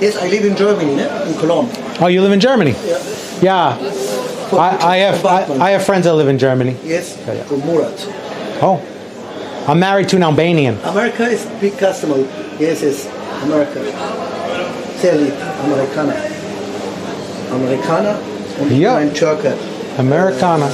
Yes, I live in Germany, in Cologne. Oh, you live in Germany? Yeah. I, I have I, I have friends that live in Germany. Yes, from Murat. Oh, I'm married to an Albanian. America is big customer. Yes, yes, America. Sehr lieb, Amerikaner. Amerikaner und Ja. ein Türke. Americana. Uh,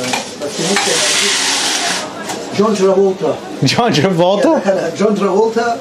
Die John Travolta. John Travolta? Yeah, John Travolta.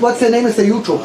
What's the name of the YouTube?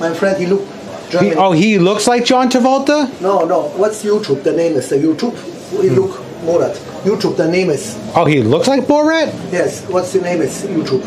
My friend, he look. Germany. He, oh, he looks like John Travolta? No, no. What's YouTube? The name is the YouTube. We look Murat. YouTube. The name is Oh, he looks like Borat? yes. What's the name is YouTube?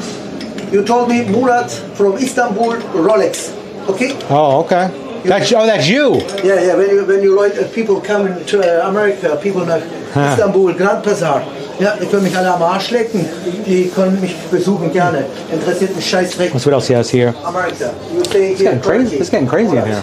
You told me Murat from Istanbul Rolex. Okay? Oh, okay. That's oh, that's you. Yeah, yeah. When you when you like, uh, people come to uh, America, people nach Ah. Istanbul Grand Bazaar. Ja, die können mich alle am Arsch lecken. Die können mich besuchen gerne. Interessiert mich scheiß Dreck. What else he has here. America. You stay It's getting crazy. It's getting crazy in here.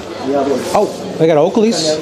Oh, they got Oakleys.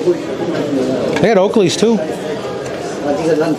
They got Oakleys too. Aber dieses Land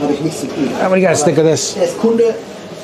habe ich nichts zu tun. What do you guys think of this? Er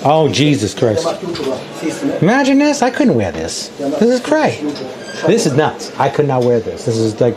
Oh, Jesus Christ. macht YouTuber. Siehst du, ne? Imagine this. I couldn't wear this. This is cray. This is nuts. I could not wear this. This is like.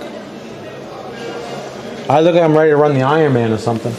I look like I'm ready to run the Iron Man or something.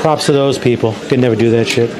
Props to those people. Could never do that shit.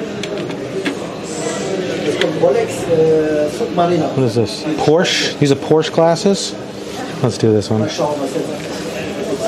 What is this? Porsche? These are Porsche glasses? Let's do this one. All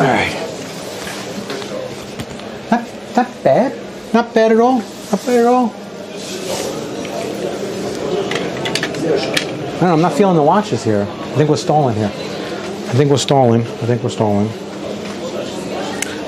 right. Not, not bad. Not bad at all. Not bad at all. I know, I'm not feeling the watches here. I think we're stalling here. I think we're stalling. I think we're stalling.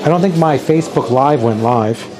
I don't think my Facebook Live went live.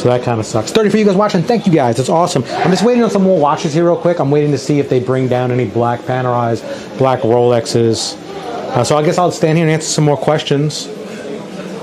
So that kind of sucks. 30 for you guys watching. Thank you guys. It's awesome. I'm just waiting on some more watches here real quick. I'm waiting to see if they bring down any black Panerais, black Rolexes. Uh, so I guess I'll stand here and answer some more questions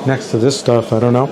next to this stuff. I don't know.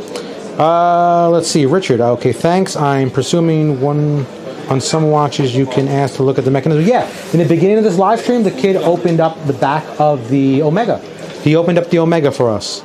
Uh, let's see. Richard. Okay, thanks. I'm presuming one on some watches you can ask to look at the mechanism. Yeah, in the beginning of this live stream, the kid opened up the back of the Omega. He opened up the Omega for us.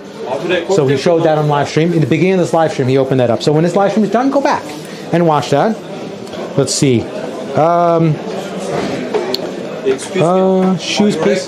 So he showed that on live stream. In the beginning of this live stream, he opened that up. So when this live stream is done, go back and watch that. Let's see. Um, uh, shoes, please.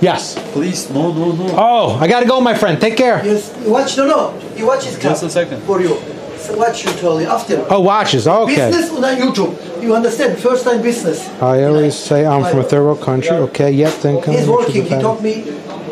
Yes. Please, no, no, no. Oh, I gotta go, my friend. Take care. Yes, watch, no, no. You watch his Just a second. for you. So watch you totally after. Oh, watches. Okay. Business on YouTube. You understand? First time business. I always say I'm from a third world country. Okay. Yep. Then come. He's working. He told me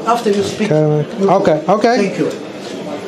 after you speak. Okay. Okay. Thank you.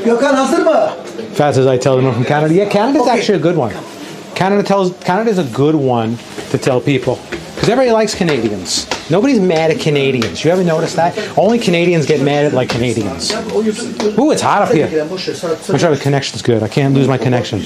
Gökhan hazır mı? Fast as I tell them I'm from Canada. Yeah, Canada's actually a good one. Canada tells Canada's a good one to tell people because everybody likes Canadians. Nobody's mad at Canadians. You ever notice that? Only Canadians get mad at like Canadians. Ooh, it's hot up here. Boş ver, saat- I'm sure the connection's good. I can't lose my connection.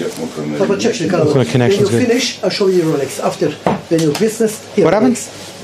Kapatacak şimdi kanalı. My connection's When you good. finish, I'll show you Rolex. After, when you business, here, What? Rolex.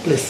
Please.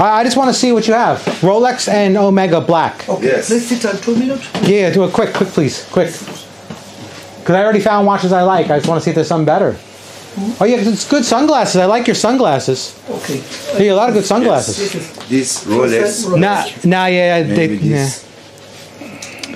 I, I just want to see what you have. Rolex and Omega Black. Okay, please sit on two minutes. Yeah, do it quick, quick, please, quick. Because I already found watches I like. I just want to see if there's something better. Oh yeah, it's good sunglasses. I like your sunglasses. Okay. Yeah, a lot of good sunglasses. This Rolex. Nah, nah, yeah, they, Maybe yeah. this.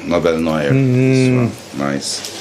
Nobel Noir. Mm. This. Nice.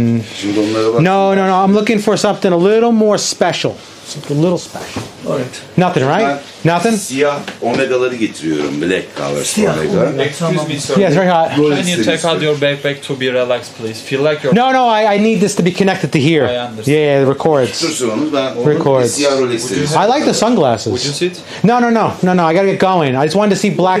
Şimdi onlara bak. No, no, no. I'm looking for something a little more special. Something a little special. Alright. Nothing, Ben right? Nothing. Siyah Omega'ları getiriyorum. Black colors Siyah Omega. Omega. Excuse me, sir. Yeah, it's very hot. Can you take out your backpack to be relaxed, please? Feel like you're. No, no, I, I need this to be connected to here. I understand. Yeah, it records. Dursunuz ben onu Records. siyah Rolex'leri I like the sunglasses. Would you sit? No, no, no, no, no. I gotta get going. I just wanted to see black.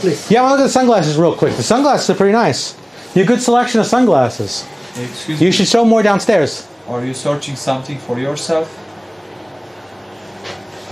Please. Yeah, I want to look at the sunglasses real quick. The sunglasses are pretty nice. You have a good selection of sunglasses. Excuse You me. should show more downstairs. Are you searching something for yourself?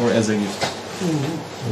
Or as a gift?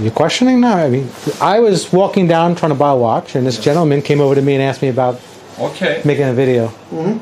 You questioning now? I mean, I was walking down trying to buy a watch, and this gentleman came over to me and asked me about Okay. making a video. Mm-hmm.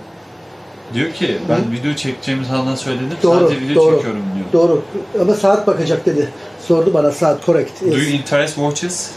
Diyor ki ben mm-hmm. video çekeceğimi sana söyledim. Doğru, Sadece video doğru. çekiyorum diyor. Doğru. Ama saat bakacak dedi. Sordu bana saat correct. Do you Yes. interest watches?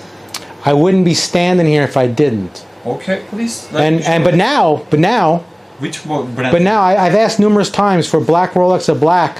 I wouldn't be standing here if I didn't. Okay, please. let And me show and but you. now, but now, Which mo- brand? but now I, I've asked numerous times for black Rolex, a black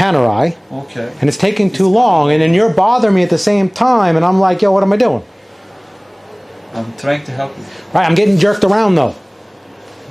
Panerai, Okay. and it's taking too long. And then you're bothering me at the same time, and I'm like, yo, what am I doing? I'm trying to help you. Right, I'm getting jerked around though.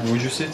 Would you sit?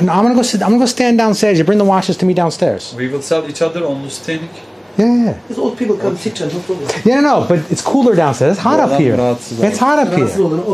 No, I'm gonna go sit. I'm gonna go stand downstairs. You bring the watches to me downstairs. We will sell each other on the standing. Yeah, yeah. These old people come sit down, no problem. Yeah, no, no, but it's cooler downstairs. It's hot up here. It's hot up here.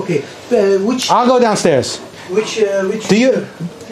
Okay. Uh, which I'll go downstairs. which uh, which Do you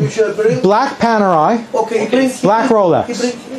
which uh, bring? black Panerai, Okay, he bring, black He Rolex?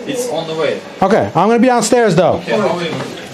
Bring, It's on the way. Okay, I'm gonna be downstairs though. Okay, however,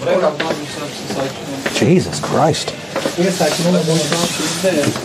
bırak ablam yükselsin sakin ol. Jesus Christ. Niye sakin olun?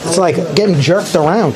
It's like getting jerked around.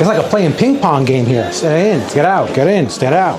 It's like a playing ping pong game here. Stay in, get out, get in, stay out.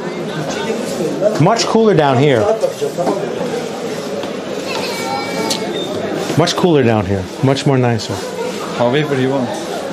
Much cooler down here. Saat bakacağım tamam mı? Much cooler down here. Much more nicer. However you want.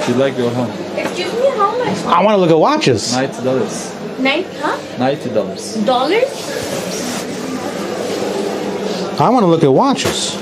You like your home. Excuse me, how much? I want to look at watches. Ninety dollars. Nine, huh? Ninety dollars. Dollars? I want to look at watches.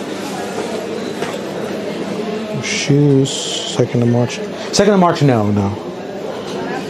Shoes. Second of March. Second of March. No, no.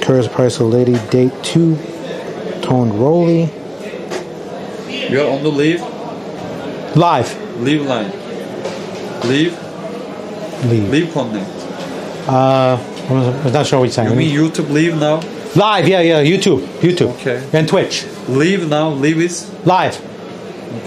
Curious price of lady date two. Toned Rolly. You are on the leave. Live. Leave line. Leave. Leave. Leave connect. Uh, I'm not sure what you're saying. You mean YouTube leave now? Live, yeah, yeah. YouTube, YouTube, Okay. and Twitch. Leave now. Leave is. Live,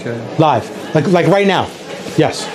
Okay. live, like like right now. Yes.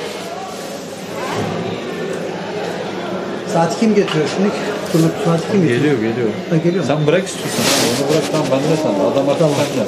Saat kim getiriyor şimdi? Bunu saat kim getiriyor? Geliyor geliyor. Ha, geliyor mu? Sen bırak istiyorsan. Onu bırak tamam ben de sen. Adam artık sende.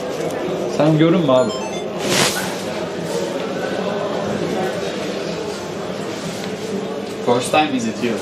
Sen görünme abi. First time is it here?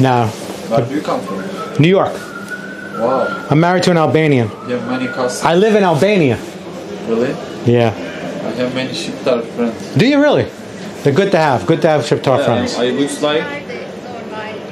No. Where do you come from? New York. Wow. I'm married to an Albanian. You have many customers. I live in Albania. Really? Yeah. I have many Shiptar friends. Do you really? They're good to have. Good to have Shiptar friends. I looks like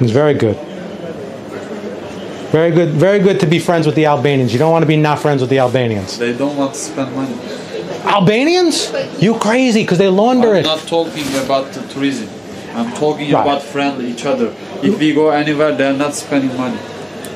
It's very good. Very good. Very good to be friends with the Albanians. You don't want to be not friends with the Albanians. they don't want to spend money. Albanians? You crazy? Because they launder it. I'm not talking about the tourism. I'm talking Right. about friendly each other. If we go anywhere, they're not spending money.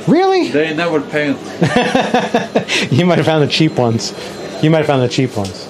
Really? They never pay. You might have found the cheap ones. You might have found the cheap ones.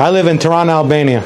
I live in Tirana, Albania.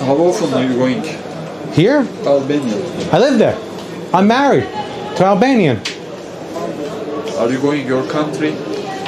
How often are you going? Here? Albania. I live there. I'm married to Albanian. Are you going your country?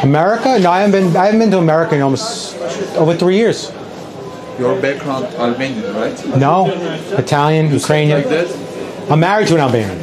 America? No, I haven't been. I haven't been to America in almost over three years. Your background Albanian, right? No, Italian, You said Ukrainian. like that? I'm married to an Albanian.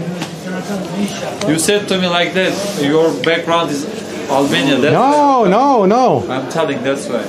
You said to me like that. Your background is Albania. That's No, no, no. I'm telling that's why.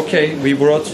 Okay, we brought.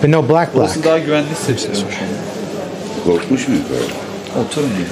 But no black black. Burası daha güvenli an. Korkmuş mu yukarı? Oturun ya.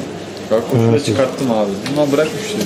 Karpuzları Evet. çıkarttım abi. Bundan bırak müşteri.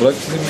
Bırak dedim.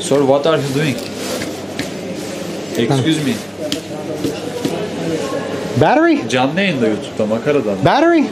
Sir, what are you doing? Excuse me. Battery? Canlı yayında YouTube'da makaradan. Battery?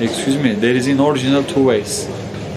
Excuse me, there is in original two ways.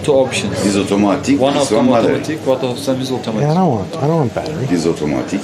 Two options. This automatic, One of them one battery. automatic, one of them is automatic. Yeah, I don't want. I don't want battery. This automatic.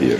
Here.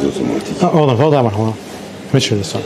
This automatic. Oh, uh, hold on, hold on, hold on. Let me show this one.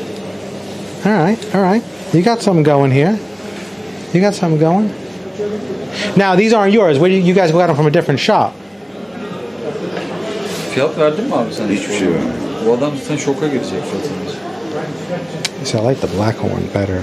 All right, all right. You got something going here. You got something going. Now these aren't yours. Where do you, you guys got them from a different shop? Fiyat verdin mi abi sen? Hiçbir şey vermedim. Bu adam zaten şoka girecek fiyatınız. See, I like the black one better.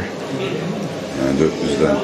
Yani 400'den.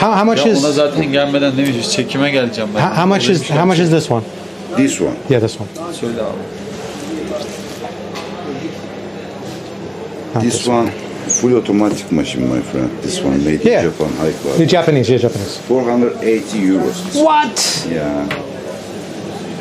How, how much ya is ona zaten gelmeden demiş çekime geleceğim ben. how, how much is how much is this one? This one. Yeah, this one. Söyle abi. Not This this one. Full automatic machine, my friend. This one made Yeah. in Japan, high The quality. Japanese, yeah, Japanese. 480 euros. What? Yeah.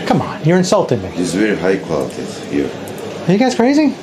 Come on, you're insulting me. It's very high quality here. Are you guys crazy?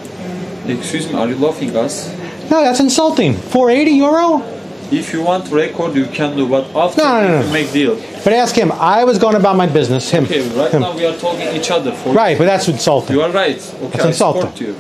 Excuse me, are you laughing us? No, that's insulting. 480 euro? If you want record, you can do, but after No, no, no, you no. make deal. But ask him. I was going about my business. Him. Okay, right him. now we are talking each other for Right, but that's insulting. You are right. Okay, That's I insulting. support you.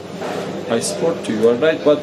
I support you. You are right, but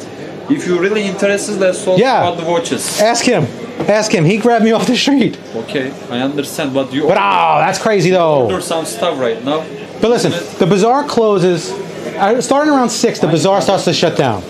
if you're really interested, let's talk Yeah. about the watches. Ask him. Ask him. He grabbed me off the street. Okay, I understand, but you But oh, that's crazy though. order some stuff right now. But listen, the bazaar closes. uh, Starting around six, the bazaar starts to shut down.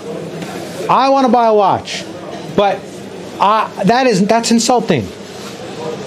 I want to buy a watch, but uh, that is that's insulting.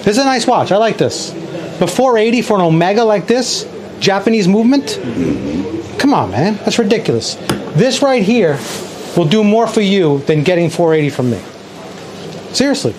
This is a nice watch. I like this. But 480 for an Omega like this, Japanese movement. Come on, man, that's ridiculous. This right here will do more for you than getting 480 from me. Seriously.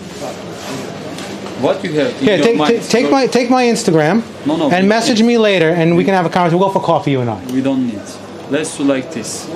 What you have in Yeah, your take, mind? take, my take my Instagram No, no, and message me later, and we can have a conversation. We'll go for coffee, you and I. We don't need. Let's do like this.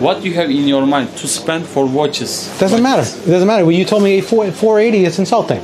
What you have in your mind to spend for watches? Doesn't matter. It doesn't matter. When you told me 4, 480, it's insulting.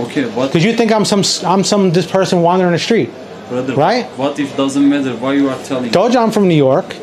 Okay, what? Because you think I'm some I'm some this person wandering the street. Brother, Right? What if doesn't matter? Why you are telling? You I'm from New York.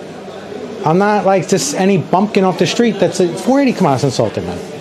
I'm not like just any bumpkin off the street. That's a 480. Come on, it's insulting, man.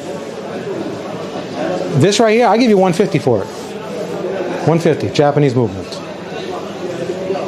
This right here, I give you 150 for it. 150, Japanese movement.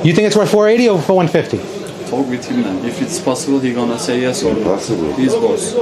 You think it's worth 480 or for 150? Talk with him then. If it's possible, he gonna say yes or no. Impossible. He's boss.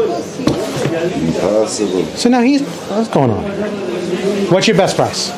Impossible. So now he's what's going on? What's your best price?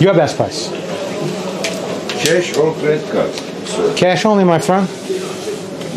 Your best price. Cash or credit card? sir? Cash only, my friend.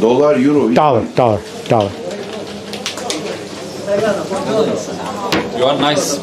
Dollar, euro. Dollar, dollar, dollar. You are nice.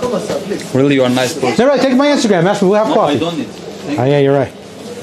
Really, you are nice person. No, right. Take my Instagram. Ask me. We'll have No, coffee. I don't need. Thank Oh, yeah, you're right.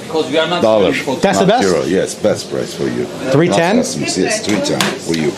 Because we are not Dollar. That's the best? Euro. Yes, best price for you. 310? Not Yes, 310 for you.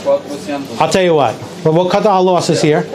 I'll tell you what. But we'll cut our losses here.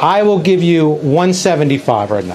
I will give you 175 right now.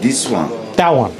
This one. That one.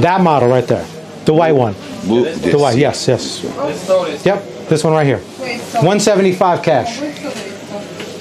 That model right there. The white one. Bu, The this. white. Yes, yes. Yep. This one right here. 175 cash.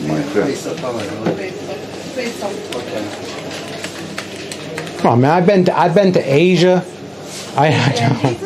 My friend. Come on, man. I've been to, I've been to Asia. I, I don't.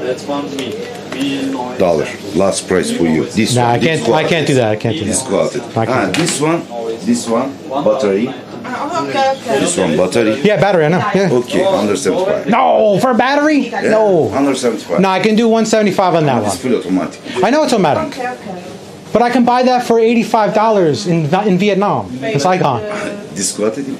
That's one me. Me. Dollar. Last price for you. This Nah, one. I can't. I can't do that. I can't do that. Disquoted. I Ah, can't. this one. This one. Battery. Okay, okay. This one battery. Yeah, battery. I know. Yeah. Okay, under 75. No, for a battery? Yeah, No. Under 75. No, I can do 175 on that one. It's one. fully automatic. I know it's automatic, Okay, okay. But I can buy that for $85 in in Vietnam. In Saigon.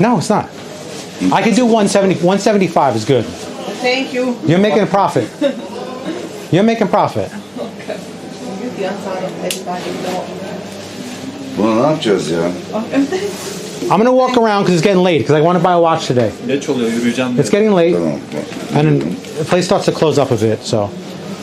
No, it's not. I can do 170. 175 is good. Thank you. You're making a profit. You're making profit. Bunu ne yapacağız ya? I'm gonna walk around because it's getting late because I want to buy a watch today. Geç oluyor yürüyeceğim. It's getting late, Tamam. and the place starts to close up a bit, so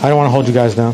I don't want to hold you guys down.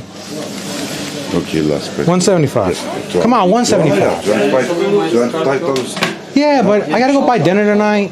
Okay, last price. 175. Come on, 175. 25, 25 dollars. Yeah, but I gotta go buy dinner tonight.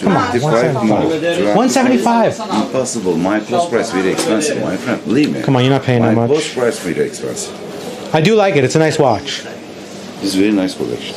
Come on, 25 more. 175. Impossible. My post price very expensive, my friend. Believe me. Come on, you're not paying My that much. post price very expensive. I do like it. It's a nice watch. It's is very nice collection.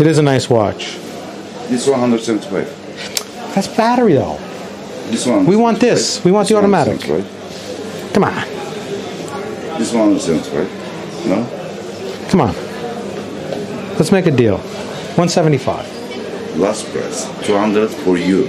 It is a nice watch. This one 175. That's battery though. This one. We want this. We want the This one automatic. 175. Come on, This one 175. No? come on. Let's make a deal. 175. Last price 200 for you.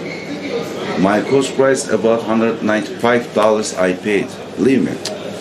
My cost price about 195 dollars I paid. Leave me.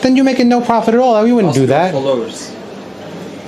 Then you're making no profit at all. Oh, we wouldn't do that. Followers.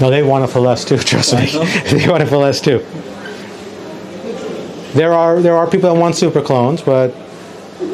No, they want it for less too. Trust me, they want it for less too. There are there are people that want super clones, but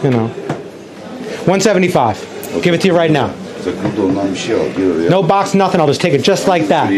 you know, 175. Give it to you right now. Takıldı ondan bir şey al. Gir oraya. No box, nothing. I'll just take it just like that.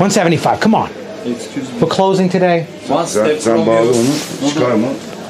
175. Come on. Excuse me. We're closing today, One step from you. onu. Çıkar?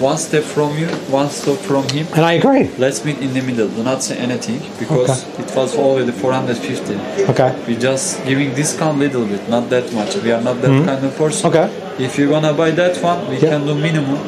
One step from you, one step from him. and I agree. Let's meet in the middle. Do not say anything because it was already 450. Okay. We just giving discount little bit, not that much. We are not that hmm. kind of person. Okay. If you're gonna buy that one, we Yeah. can do minimum.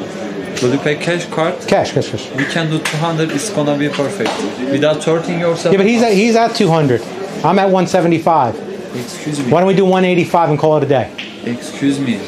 Will you pay cash card? Cash, cash, cash. We can do 200. It's gonna be perfect. Without hurting yourself. Yeah, but he's at, he's at 200. I'm at 175. Excuse me. Why don't we do 185 and call it a day? Excuse me.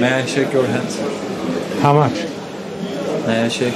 May I shake your hands? How much? May I shake?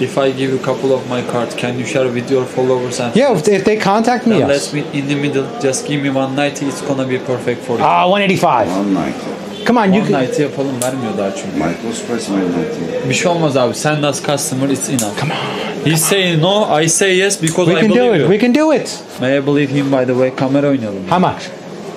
If I give you a couple of my cards, can you share with your followers and Yeah, if, if they contact me, Then yes. let's meet in the middle. Just give me 190. It's gonna be perfect for you. Ah, 185. 190. Come on, you can. 190 yapalım vermiyor daha çünkü. Cost price 190. Bir şey olmaz abi. Send us customer it's enough. Come on. He's saying no, I say yes because We I can do it. you. We can do it. May I believe him by the way? Kamera oynayalım. How much?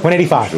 185.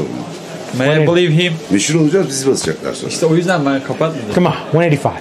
May I believe him? Meşhur olacağız bizi basacaklar sonra. İşte o yüzden ben kapatmadım. Come on, 185.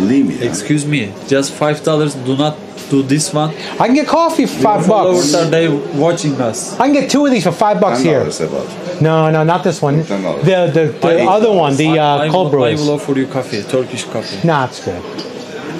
Believe me. Excuse me. Just five dollars. Do not do this one. I can get coffee for Your five followers bucks. are they watching us? I can get two of these for five bucks Ten here. dollars about. No, no, not this one. Ten dollars. The the, the I- other one, the uh, cold will, I brews. will offer you coffee, Turkish coffee. Nah, it's good.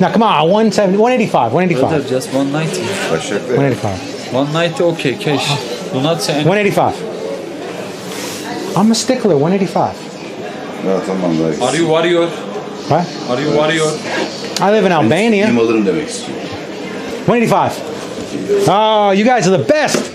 Now come on, 170, 185, Brother, 185, just 190. Başaklar. 185, 190 okay, cash. Do not say anything. 185. I'm a stickler, 185. Ya tamam daha. Are you warrior? What? Are you warrior? I live in Albania. 185. Oh, you guys are the best.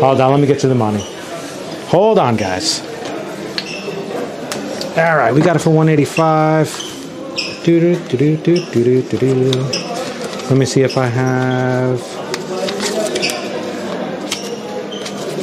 Hold on, let me get to the money. Hold on, guys. All right, we got it for 185. Do do do do do do do do. Let me see if I have.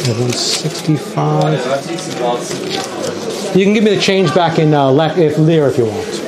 165. You can give me the change back in uh, if lira if you want.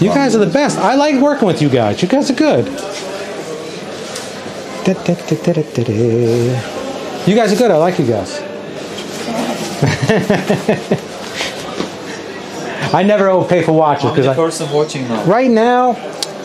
You guys are the best. I like working with you guys. You guys are good. You guys are good. I like you guys. I never overpay for watches because person watching now? right now,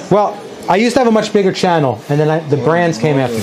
well, I used to have a much bigger channel, and then I, the brands came after.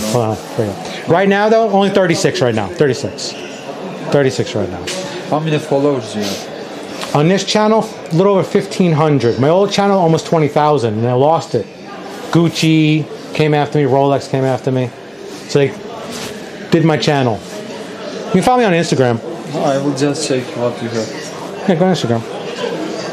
Wait. Right now, though, only 36 right now. 36. 36 right now. How many followers do you have? On this channel, a little over 1,500. My old channel, almost 20,000, and I lost it. Gucci came after me, Rolex came after me. So they did my channel. You can follow me on Instagram. No, I will just check what you have. Yeah, go on Instagram.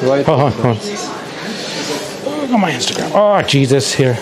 Right. Hold on, hold on. Go on my Instagram. Oh, Jesus, here.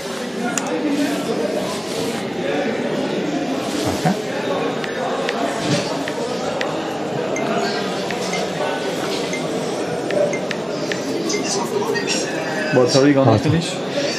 But are we gonna finish?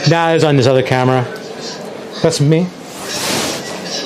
That is on this other camera. That's me.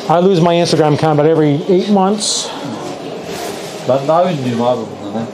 I lose my Instagram account about every eight months. Ben daha ünlüyüm abi bundan.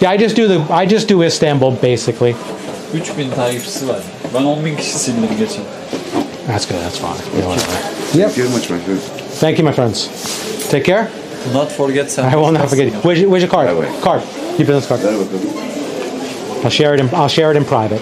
Yeah, I just do the I just do Istanbul basically. 3000 takipçisi var. Ben 10.000 kişi sildim geçen. That's good. That's fine. You know what? Thank you very much, my friend. Thank you, my friends. Take care. Do not forget sen. I will not forget you. Where's your, where's your card? Card. Your business card. I'll share it. In, I'll share it in private.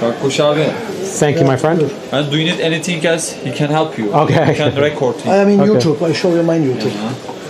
Thank you, my friend. And do you need anything else? He can help you. Okay. He can record you. I am in Okay. YouTube. I show you my YouTube.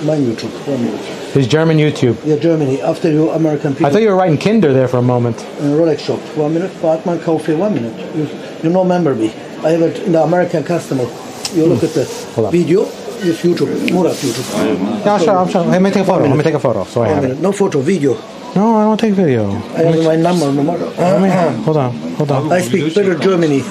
My YouTube. One minute. His German YouTube. Yeah, Germany. After you American people. I thought you were writing Kinder there for a moment. Uh, Rolex shop. One minute. Batman coffee. One minute. You, you know, remember me. I have it in the American customer. You look at the Hold video. It's YouTube. Murat YouTube. Yeah, sure. I'm sure. Let me take a photo. Let me take a photo so I have it. No photo. Video. No, I don't take video. I have my number. number. Let me, uh-huh. hold on. Hold on. I speak better Germany.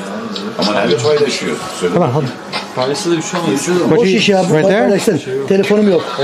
Ama nerede paylaşıyor? Söyle. Hold on. Hold on. Parası da bir şey olmaz. What Boş ya. right there? Arkadaşlar telefonum yok.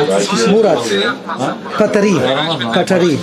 Murat. Patari. Patari.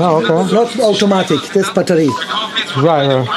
Oh, okay. Not automatic. That's battery. Right. right.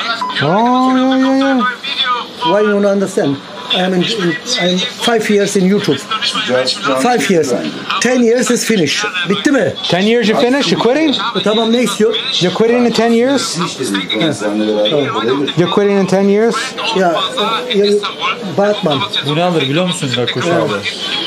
Oh, yeah, yeah, yeah. Why you don't understand? I am in, in I'm five years in YouTube. Five years. Ten years is finished. Bitti mi? Ten years you finished? You quitting? E, tamam ne istiyor? You're quitting in ten years? You're quitting in ten years? Ya, ya Batman. Bu ne alır biliyor musun Kakkuş abi?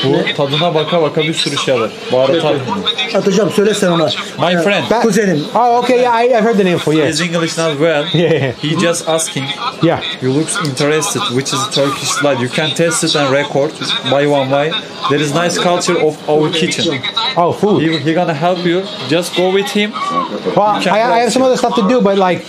Bu tadına baka baka bir sürü şey alır. Baharat al bunu. Atacağım söyle sen ona. My friend. Kuzenim. Oh, okay. Yeah, I, I heard the name for His yes. English not well. Yeah, yeah. He just asking. Yeah. You looks interested, which is Turkish slide. You can test it and record by one by. There is nice culture of our kitchen. Oh, food. He, he gonna help you. Just go with him. Well, I, I have some other stuff to do, but like,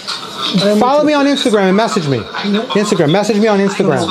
follow me on Instagram and message me. Instagram. Message me on Instagram.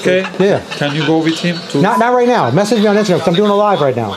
Okay. Yeah. Can you go with him to? Not not right now. Message me on Instagram 'cause I'm doing a live right now.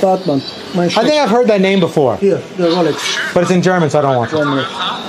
Batman. My I think I've heard that name before, Here, the Rolex. but it's in German, so I don't want it.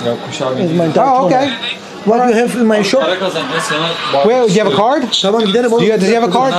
Kakkuş abi. Is Oh, okay. What do you have in my shop? Para kazanma sana. Wait, do you have a card? Tamam gidelim Do oğlum. you, does he have a card?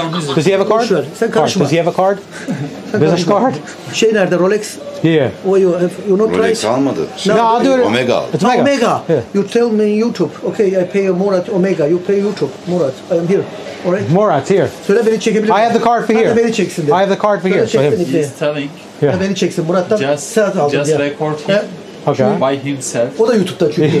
Does he have a card? Boş ver, sen Card. Does he have a card? Business karışma. card? Şey nerede Rolex? Yeah. Oh you have you know Rolex price? almadı. No, I'll do it. Omega. It's Omega. Omega. Yeah. You tell me YouTube. Okay, I pay you Murat Omega. You pay YouTube. Murat. I am here. Alright. Morat's here. Söyle beni çekebilir I have the card for Hadi here. beni çeksin de. I have the card for Söyle here. For çeksin him. ipliği. He's telling. Yeah. Ya beni çeksin. Murat'tan Just, saat aldım just record Ya, him Okay. by himself. O da YouTube'da çünkü.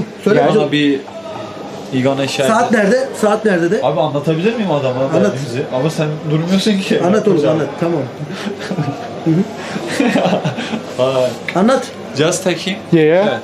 Söyle be. He gonna share. Saat nerede? Saat nerede de? Abi anlatabilir miyim adama Anlat. derdimizi? Ama sen durmuyorsun ki. Anlat oğlum anlat. Tamam. Anlat. Just take him. Yeah. Evet.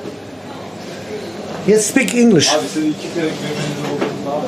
Yes, speak English. Abi siz iki kere birbirinizi buldunuz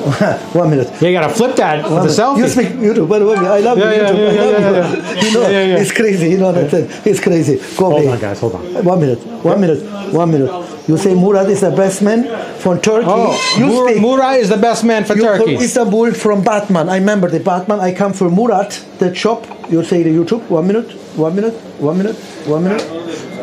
One minute. Yeah, you gotta flip that for One the minute. selfie. You speak YouTube. Wait, wait, I love Yeah, you. yeah, YouTube. yeah, I love yeah, you. yeah. You know, Yeah, yeah. it's crazy. You know what It's crazy. Go Hold away. on, guys. Hold on. One minute. One minute. One minute. You say Murat is the best man from Turkey. Oh, you Mur- speak. Murat is the best man for You from Turkey. Istanbul from Batman. I remember the Batman. I come from Murat, the shop. You say the YouTube. One minute. One minute. One minute. One minute.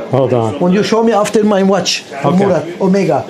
Hold on. When you show me after my watch, from Okay. Murat Omega.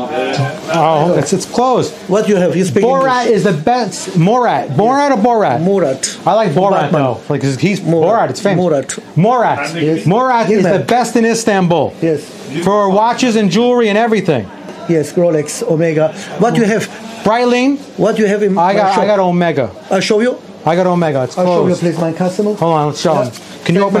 Eve götürün abi. Oh, it's it's closed. What do you have? You speak Borat English. is the best. Morat. Borat or Borat? Murat. I like Borat Batman. though. Like 'cause he's Borat. It's famous. Murat. Morat. Yes. Morat is the best in Istanbul Yes. for watches and jewelry and everything. Yes. Rolex Omega. What do you have? Breitling. What do you have in I got shop? I got Omega. I'll show you. I got Omega. It's I'll show you, please, my customer. Hold on, let's show him. Can you open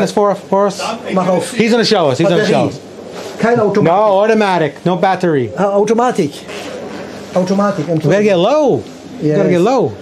this for for us? Mach auf. He's gonna show us. He's gonna show us. Kein Automatik. No, automatic. No battery. Uh, automatic. Automatic. I'm We gotta get low. You gotta get low.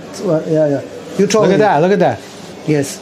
Yeah, yeah. You told Look me. at that. Look at that. Yes.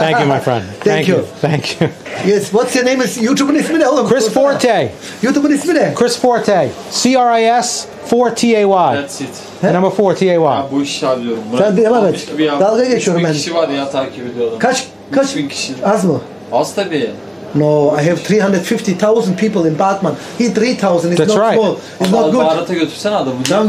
Thank you, my friend. Thank, you. Thank you. Yes. What's your name? Is YouTube'un ismi ne oğlum? Cris4tay. YouTube'un ismi ne? Cris4tay. C R I S 4 T A Y. That's it. The number 4 T A Y. Ya bu işi alıyorum. Sen devam et. Almış gibi ya. Dalga geçiyorum 3000 kişi var ya takip ediyor. Kaç? Kaç? 3000 kişi. Az mı? Az tabii. No, I have 350,000 people in Batman. He 3,000 is That's not right. small. It's Ama not good. Baharat'a götürsene adamı. Tamam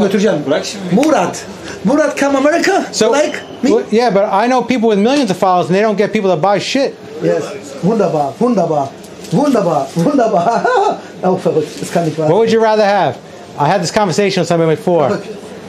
götüreceğim. Bırak şimdi. Murat. Murat come America. So, like me? well, yeah, but I know people with millions of followers and they don't get people to buy shit. Yes. Wunderbar. Wunderbar. Wunderbar. Wunderbar. Auch verrückt. Das kann nicht wahr What would you rather have? I had this conversation with somebody before.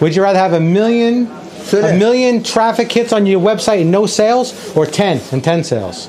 Would you rather have a million, a million traffic hits on your website and no sales, or ten and ten sales?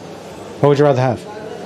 What would you rather have?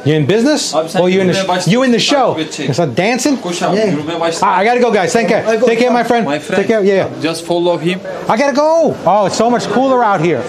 You in business? Abi sen Or you in the yürümeye başla. you in the show? It's not dancing. Koş abi yürümeye başla. Ah, I gotta go, guys. Take care. Take care, my friend. My friend. Take care. Yeah, yeah. Just follow him. I gotta go. Oh, it's so much cooler out here.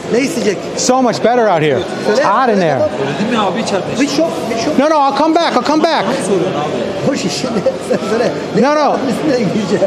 So much better out here. It's hot in there. Öyle değil mi abi içeride? Bir şok, bir şok. No, no, I'll come back. I'll come back. Hoş iş. Sen söyle. No, no. Üstüne gideceğim.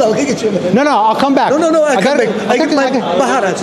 Dalga geçiyorum. No, no, I'll come back. No, no, no, I, gotta- back. I I gotta- my I gotta- baharat.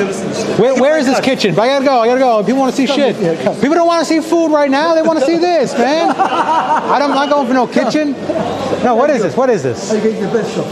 Where, where is this kitchen? I gotta go. I gotta go. People want to see shit. People don't want to see food right now. They want to see this, man. I don't, I'm not going for no kitchen. No, what is this? What is this? I get the best shop.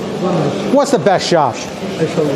What's the best shop? I show you.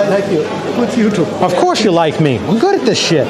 I like you. Good YouTube. Of course you like me. I'm good at this shit.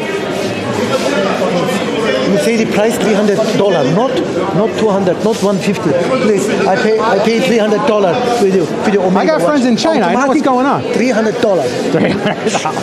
You say the price 300 dollar, not not 200, not 150. Please, I pay I pay 300 dollar video video. I got friends in China. I know what's going on. 300 dollar.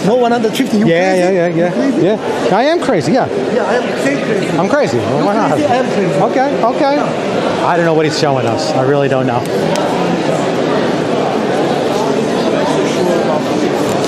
no 150. You Yeah, crazy? yeah, yeah, yeah, yeah. I am crazy. Yeah, Yeah, I am crazy. crazy. I'm crazy. Well, why not? crazy, I am crazy. Okay, okay. I don't know what he's showing us. I really don't know.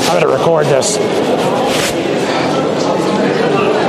I'm gonna record this.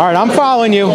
All right, I'm following you.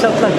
Çatlak.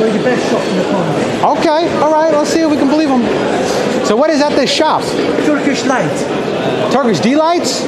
Böyle the best shop in the corner. Okay, all right. Let's see if we can believe him. So, what is at this shop? Turkish light. Turkish delights?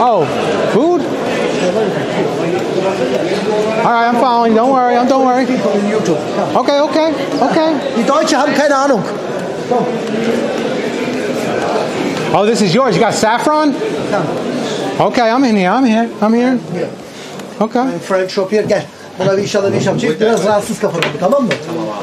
Oh, food? All right, I'm following. Don't worry. I'm don't worry. Okay, okay, okay. Die Deutsche haben keine Ahnung. Oh, this is yours. You got saffron? Okay, I'm in here. I'm here. I'm here. Okay. I'm French shop here. Gel. Buna bir inşallah bir iş yapacak. Biraz rahatsız kafalı tamam mı?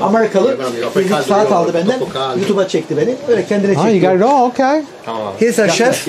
Amerikalı. Bir saat aldı benden. YouTube'a çekti beni. Böyle kendine Oh, çekti. you got it all. Okay. He's a chef.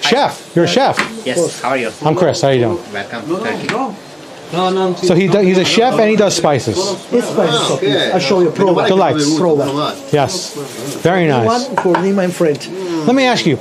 Chef. You're a chef. Yes, how are you? I'm Chris. How are you doing? Welcome to Turkey. So he do, he's a chef and he does spices. He's spicy shop. here. I show you. Prova. Delights. Prova. Yes. Very nice. One for me, my friend. Let me ask you.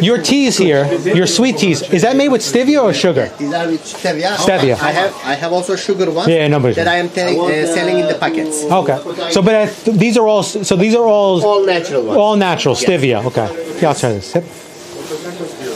Your teas here, your sweet teas, is that made with stevia or sugar? These are with stevia. Stevia. I have I have also sugar ones. Yeah, nobody's- That I am telling, uh, selling in the packets. Okay. So, but uh, these are all. So these are all. All natural ones. All natural Yes. stevia. Okay. Yeah, I'll try this. Yep.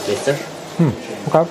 Yes, sir. Okay.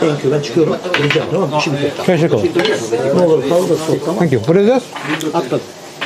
Thank you. Ben çıkıyorum. Geleceğim tamam mı? Şimdi. Very cool. Ne olur kal da sok tamam Thank you. What is this? Apple.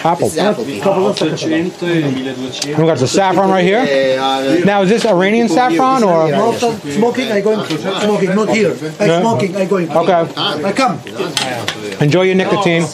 Apple. This is apple tea. Kapıdan. We got the saffron right here. Now, is this Iranian saffron or? Smoking, I going smoking, not here. I Yeah. smoking, I going. Okay. I come. Enjoy your nicotine.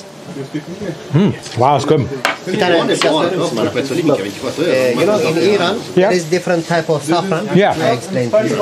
Mm. Wow, it's good. bir tane siyah verir misin bana? Uh, you know, in Iran, there is different type of saffron. Yeah. I explain to you.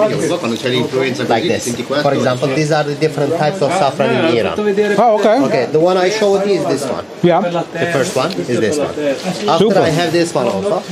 Like this. For example, these are the different types of saffron in Iran. Oh, okay. Okay, the one I showed you is this one. Yeah. The first one is this one. After Super. I have this one also.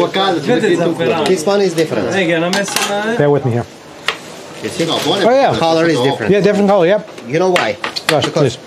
Okay. This one is different. Bear with me here. Oh yeah. Color is different. Yeah, different color. Yep. You know why? Gosh, please.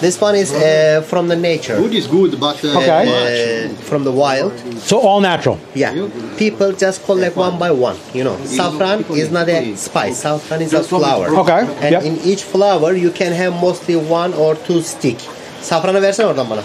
This one is uh, from the nature. Good is good, but Okay. Uh, from the wild. So all natural. Yeah. People just collect one by one. You know, saffron is not a spice. Saffron is a flower. Okay, And yep. in each flower you can have mostly one or two stick. Safranı versene oradan bana.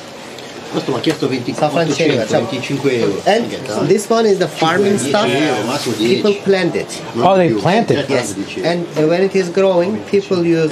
Questo mi ha chiesto 24, 25 euro. And this one is the farming stuff. People plant it. Oh, they plant it. Yes. And when it is growing, people use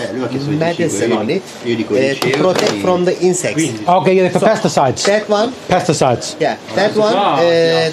medicine on it uh, to protect from the insects. Okay, yeah, for pesticides. That one, Pesticides. yeah, that one, uh,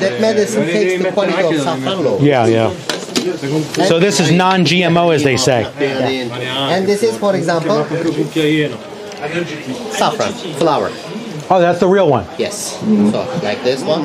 that medicine takes the quality of saffron low. Yeah, yeah. So this is non-GMO, as they say. And this is, for example, saffron flower. Oh, that's the real one. Yes. So like this one.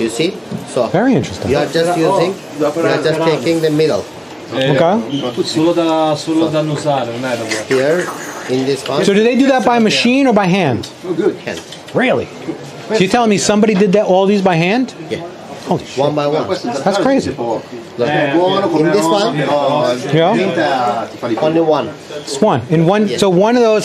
You see? So Very interesting. you are just using, you are just taking the middle. Okay. Solo da, solo da annusare, non è da. Here in this one. So do they do that by machine or by hand? Oh, good. Hand. Really? So you're telling me somebody did that all these by hand? Yeah. Holy shit. One by one. That's crazy. Look. In this one, Yeah. only one. It's one. In one. So one of those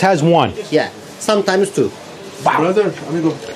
has one. Yeah. Sometimes two. Wow.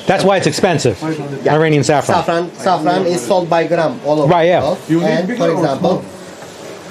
That's why it's expensive. Iranian saffron. Saffron, saffron is sold by gram all over. Right, yeah. the world. And for example,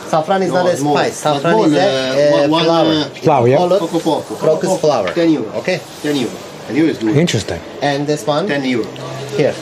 Saffron is not a small. spice. But Saffron small, is a uh, uh, one, flower. uh, Flower, yeah. Call Poco poco. crocus flower. 10 euro. Okay. 10 euro. 10 euro is good. Interesting. And this one 10 euro. here.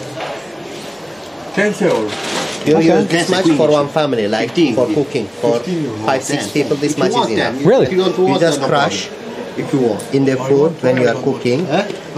10 euro. You Okay. use this much for one family, like 15, for cooking. For 15 five, six 10. people, this If much is want enough. them. If you want You just crush problem. If you want. in the food when you are cooking.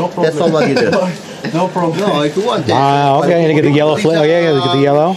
That's all what you do. No problem. No, if you want them. Wow, okay, and you get the yellow flavor. Oh, yeah, yeah, you get the yellow.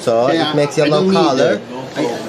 So Yeah, it makes yellow color.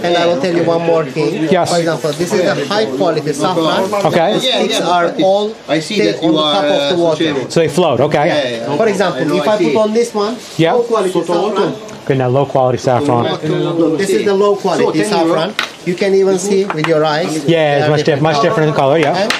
And I will tell you one more thing. Yes. For example, this is a high quality saffron. Okay. The sticks are all I see stay that on you the are top of the uh, water. So they float, okay. Yeah, yeah, yeah. For example, know, if I see. put on this one, Yeah. low quality saffron. Okay, now low quality saffron. This is the low quality 10 saffron. You can even see with your eyes. Yeah, it's much, di- much different in color, yeah. And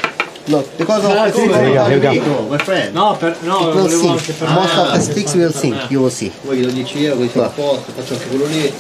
look, because of the Here we go, here we go. No, my friend. No, per, no, it will sink. per Most of the sticks will sink. You will see. Voi glielo dici io, No. posto, faccio anche quello lì.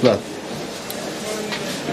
Look.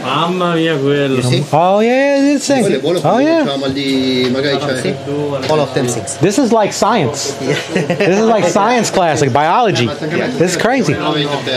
Mamma mia quello. You see? Oh, yeah, yeah, it's Quello è thing. Oh, yeah. facciamo mal di... magari c'è... All of them sinks. This is like science. This is like science class, like biology. This is crazy.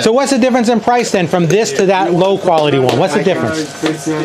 So what's the difference in price then from this to that low quality one? What's the difference?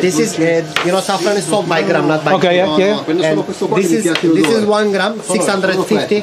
This is, uh, you know, saffron is sold by gram, not by Okay, yeah, yeah. And this is this is one gram, six hundred fifty.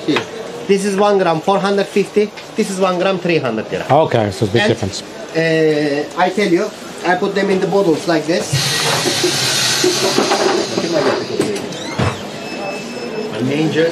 This is one gram, four hundred fifty. This is one gram, three hundred dirham. Okay, so big And, difference. Uh, I tell you, I put them in the bottles like this. Manger.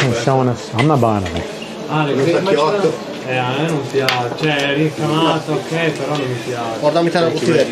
He's showing us. I'm not buying anything. Ah, le Macchiotto. Eh, a me non piace. Cioè, è ricamato, ok, però non mi piace. Oradan bir tane kutu ver.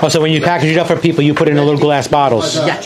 Oh, so when you package it up for people, you put it in little glass bottles. Yeah.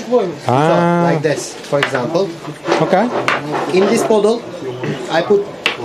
Ah. So, like this, for example. Okay. In this bottle, I put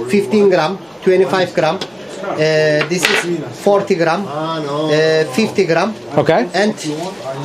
15 gram, 25 gram. Uh, this is 40 gram, uh, 50 gram. Okay. And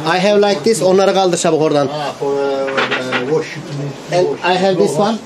I have like this, onları kaldır çabuk oradan. Ah, for uh, wash. And I have this one.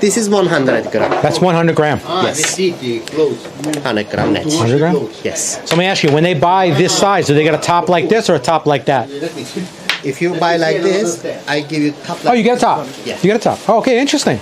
This is 100 gram. That's 100 gram. Ah, Yes. 100 gram net. 100 gram? Yes. So let me ask you, when they buy this size, do they get a top like this or a top like that? If you buy like this, I give you top Oh, you get a top. Yeah. You get a top. Oh, okay, interesting.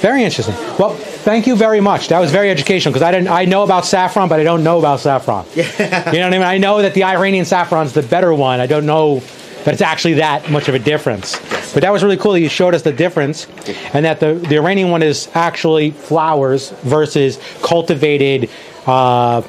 Very interesting. Well, thank you very much. That was very educational because I didn't. I know about saffron, but I don't know about saffron. Yeah. you know what I mean? I know that the Iranian saffron's the better one. I don't know that it's actually that much of a difference. But that was really cool that you showed us the difference, and that the the Iranian one is actually flowers versus cultivated, uh,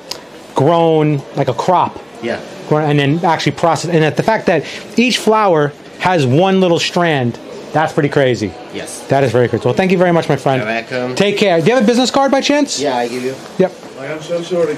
grown like a crop Yeah. and then actually processed. And that the fact that each flower has one little strand, that's pretty crazy. Yes. That is very crazy. Well, thank you very much, my friend. You're welcome. Take care. Do you have a business card by chance? Yeah, I give you. Yep. I am so sorry.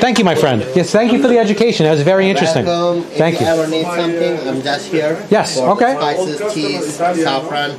Thank you, my friend. Yes, thank you for the education. That was very interesting. Welcome. If Thank you you. ever need something, I'm just here. Yes, For okay. Spices, teas, saffron,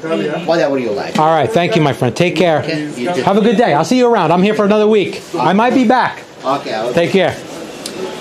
whatever you like. All right. Thank you, my friend. Take care. you too. Have a good day. I'll see you around. I'm here for another week. I might be back. Okay. okay. Take care.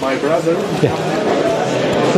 My brother.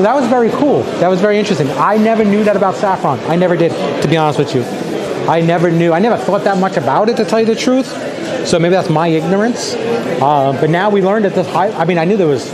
So that was very cool. That was very interesting. I never knew that about saffron. I never did, to be honest with you. I never knew. I never thought that much about it, to tell you the truth. So maybe that's my ignorance. Uh, but now we learned that this high. I mean, I knew there was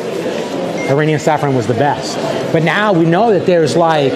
Iranian saffron was the best, but now we know that there's like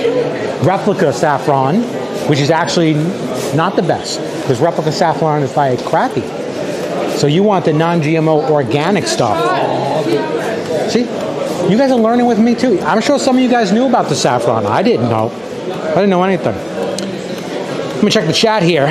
replica saffron, which is actually not the best because replica saffron is like crappy. So you want the non-GMO organic stuff. See, you guys are learning with me too. I'm sure some of you guys knew about the saffron. I didn't know. I didn't know anything. Let me check the chat here.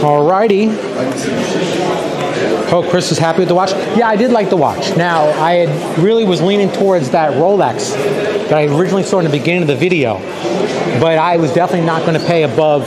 Alrighty. Oh, Chris is happy with the watch. Yeah, I did like the watch. Now, I really was leaning towards that Rolex that I originally saw in the beginning of the video, but I was definitely not going to pay above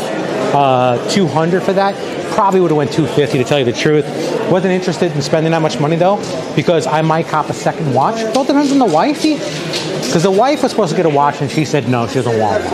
uh, 200 for that. Probably would have went 250 to tell you the truth. Wasn't interested in spending that much money though, because I might cop a second watch. It all depends on the wifey, because the wife was supposed to get a watch and she said no, she doesn't want one.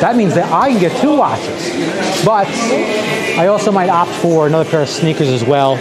That means that I can get two watches, but I also might opt for another pair of sneakers as well.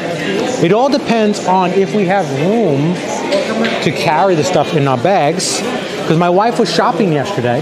It all depends on if we have room to carry the stuff in our bags. Because my wife was shopping yesterday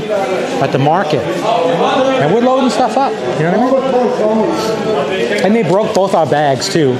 at the market, and we're loading stuff up. You know what I mean? And they broke both our bags too.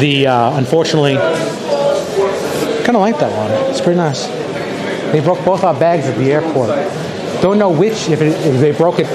The uh, unfortunately, kind of like that one. It's pretty nice. They broke both our bags at the airport. Don't know which if, it, if they broke it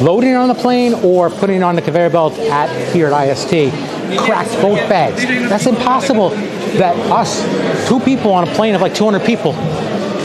loading it on the plane or putting it on the conveyor belt at here at IST. cracked both bags. That's impossible. That us, two people on a plane of like 200 people,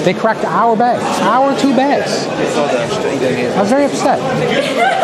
they cracked our bag, our two bags. I was very upset.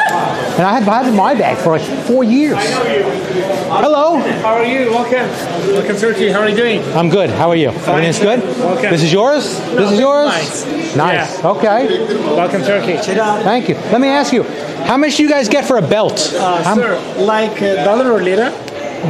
And I had, I had my bag for like four years. Hello. How are you? Welcome. Welcome, Turkey. How are you doing? I'm good. How are you? Everything's good? Welcome. This is yours? No, this is yours? Nice. Nice. Okay. Welcome, Turkey. Thank you. Let me ask you, how much do you guys get for a belt? Uh, sir, like a dollar or lira?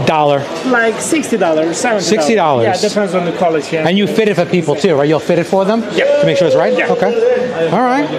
Dollar. Like sixty dollars, seventy. $60. Yeah, depends on the quality. Yeah. And you fit it for people too, right? You'll fit it for them? Yeah. To make sure it's right? Yeah. Okay. All right.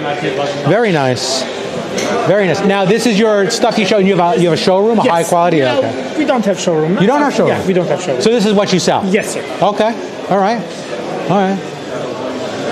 Very nice. Very nice. Now, this is your stuff you show. You have a, you have a showroom, a Yes. high quality? No, Okay. we don't have showroom. You don't have showroom? Yeah, we don't have showroom. So this is what you sell? Yes, sir. Okay. All right. All right.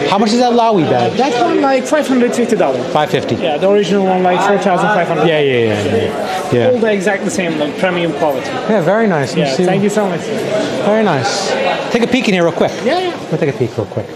How much is that Loewe bag? That one like five hundred fifty dollars. 550 Yeah, the original one like four thousand five hundred. Yeah, yeah, yeah. yeah. Yeah. All the exact the same, like premium quality. Yeah, very nice. Yeah, thank you so much. Very nice. Take a peek in here real quick. Yeah, yeah. We'll take a peek real quick.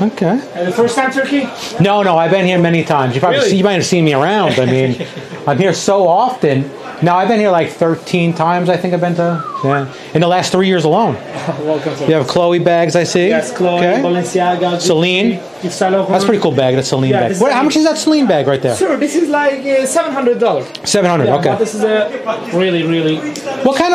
Okay. Uh, the first time Turkey? No, no, I've been here many times. You probably Really? see, you might have seen me around. I mean, I'm here so often. No, I've been here like 13 times. I think I've been to yeah in the last three years alone. Welcome. Sir. You have Chloe bags, I see. Yes, Chloe, Okay. Balenciaga, Celine. Saint Laurent. That's a pretty cool bag. That Celine Yeah, bag. What, how much is that Celine bag right there? Sure, this is like uh, seven hundred dollars. 700. Yeah, okay. But this is a really, really. What kind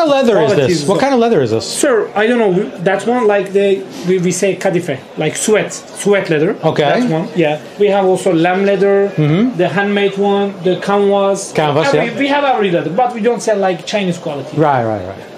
of leather is this? What kind of leather is this? Sir, I don't know. That one, like the we, we say kadife, like sweat, sweat leather. Okay. That one, yeah. We have also lamb leather, the handmade one, the canvas. Canvas, yeah. We have every leather, but we don't sell like Chinese quality. Right, right, right.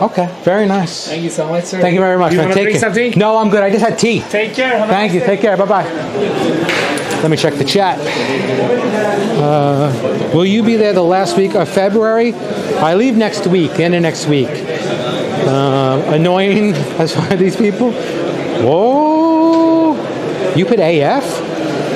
Okay, very nice. Thank you so much, sir. Thank you very much. You man. want to drink something? No, I'm good. I just had tea. Take care. Have Thank nice you. day. Take care. Bye bye. Let me check the chat. Uh, will you be there the last week of February? I leave next week, end of next week. Uh, annoying as far as these people. Whoa! You put AF?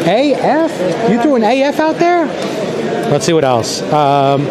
AF? You threw an AF out there? Let's see what else. Um,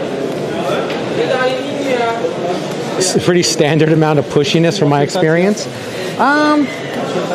pretty standard amount of pushiness from my experience. Um,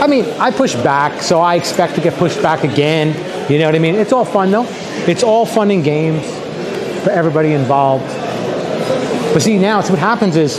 I mean, I push back, so I expect to get pushed back again. You know what I mean? It's all fun though. It's all fun and games for everybody involved. But see, now, so what happens is,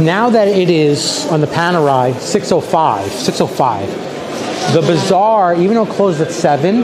now that it is on the Panerai 605, 605, the bazaar, even though it closed at 7,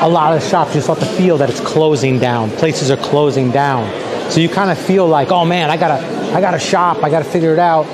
a lot of shops just start to feel that it's closing down. Places are closing down. So you kind of feel like, oh man, I gotta, I gotta shop, I gotta figure it out.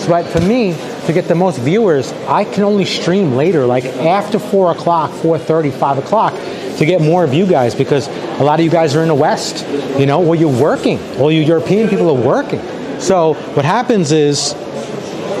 So but for me, to get the most viewers, I can only stream later, like after 4 o'clock, 4.30, 5 o'clock, to get more of you guys because a lot of you guys are in the West, you know, where you're working. All you European people are working. So what happens is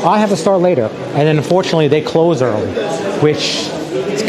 I have to start later, and then unfortunately they close early, which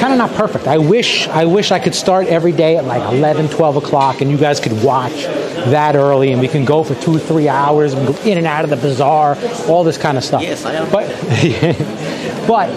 kind of not perfect. I wish I wish I could start every day at like 11, 12 o'clock, and you guys could watch that early, and we can go for two, three hours, and go in and out of the bazaar, all this kind of stuff. Yes, I am. But but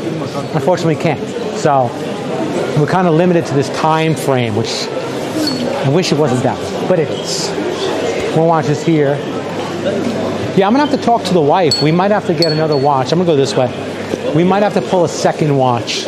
unfortunately we can't. So we're kind of limited to this time frame, which I wish it wasn't that way, but it is. More watches here. Yeah, I'm gonna have to talk to the wife. We might have to get another watch. I'm gonna go this way. We might have to pull a second watch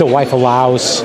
the wife allows.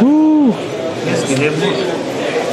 Woo.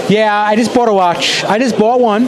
Yeah, I just bought a watch. I just bought one,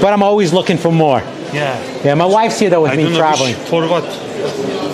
but I'm always looking for more. Yeah. Yeah, my wife's here though with I me don't know traveling. For what?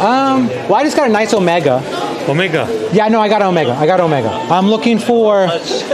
Um, well, I just got a nice Omega. Omega. Yeah, no, I got Omega. I got Omega. I'm looking for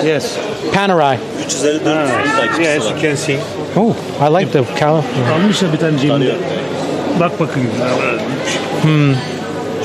Yes. Panerai. Yes, you can see. Oh, I like the color. Almışlar bir tane cebine. Bak bakayım. Hmm.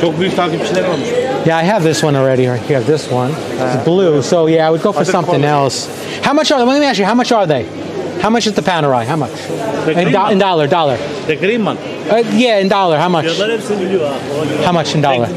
Çok büyük takipçiler olmuş. Yeah, I have this one already. Right here, this one. It's blue. So yeah, I would go for something else. How much are? they? Let me ask you. How much are they? How much is the Panerai? How much? In, green do- in dollar, dollar. The green one. Uh, yeah, in dollar. How much? Fiyatlar hepsini biliyor ha. How much in dollar?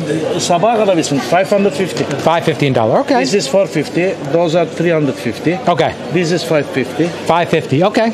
Sabaha kadar bilsin. 550. 550 in dollar. Okay. This is 450. Those are 350. Okay. This is 550. 550. Okay.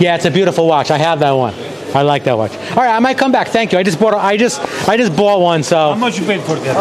Yeah, it's a beautiful watch. I have that one. I like that watch. All right, I might come back. Thank you. I just bought. A, I just. I just bought one. So. How much you paid for that?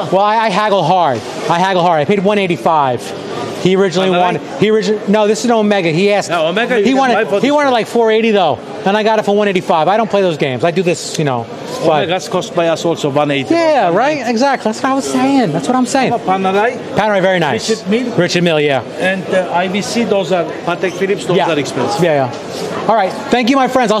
Well, I, I haggle hard. I haggle hard. I paid 185 He originally wanted. He originally no. This is an Omega. He asked. No, Omega He wanted. He wanted like 480 though, and I got it for 185. I don't play those games. I do this, you know. But Omegas cost by us also 180. yeah, right. Exactly. That's what I was saying. That's what I'm saying. Panerai Panerai, very nice. Richard Mille. Richard Mille, yeah. and uh, IBC, those are Patek Philippe, those Yeah. are expensive. Yeah, yeah. All right. Thank you, my friends. I'll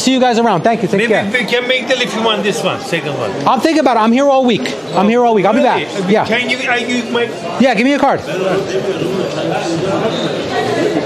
see you guys around. Thank you. Take Maybe care. we can make deal if you want this one, second one. I'm thinking about it. I'm here all week. I'm here all week. I'll be back. Yeah. Can you, I give my, Yeah. Give me a card.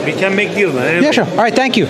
we can make deal, man. Yeah, sure. All right. Thank you.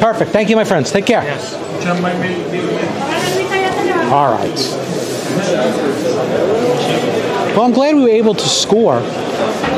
Perfect. Thank you, my friends. Take care. Yes. Can my mail- mail- All right. Well, I'm glad we were able to score,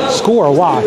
score a watch.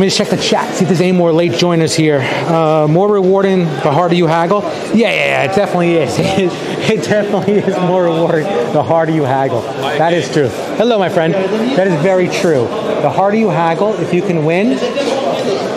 Let me just check the chat, see if there's any more late joiners here. Uh, more rewarding the harder you haggle. Yeah, yeah, yeah, it definitely is. It, definitely is more rewarding the harder you haggle. That is true. Hello, my friend. That is very true. The harder you haggle, if you can win,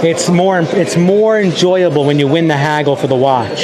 it's more it's more enjoyable when you win the haggle for the watch.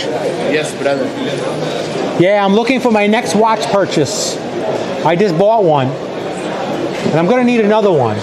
Yes, brother. Yeah, I'm looking for my next watch purchase. I just bought one, and I'm gonna need another one.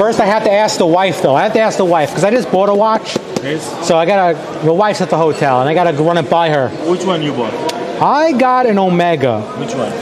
First, I have to ask the wife though. I have to ask the wife because I just bought a watch. Yes. So I gotta. The wife's at the hotel, and I gotta run it by her. Which one you bought? I got an Omega. Which one?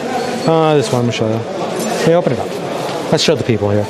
Uh, this one. Let me show you. Hey, open it up. Let's show the people here.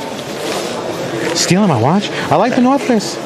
Stealing my watch. I like the North Face.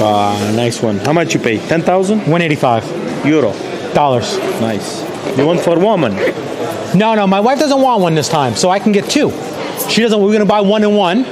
Ah, nice one. How much you pay? 10,000? 185 Euro. dollars. Nice. You want for a woman? No, no, my wife doesn't want one this time, so I can get two. She doesn't. We're gonna buy one and one,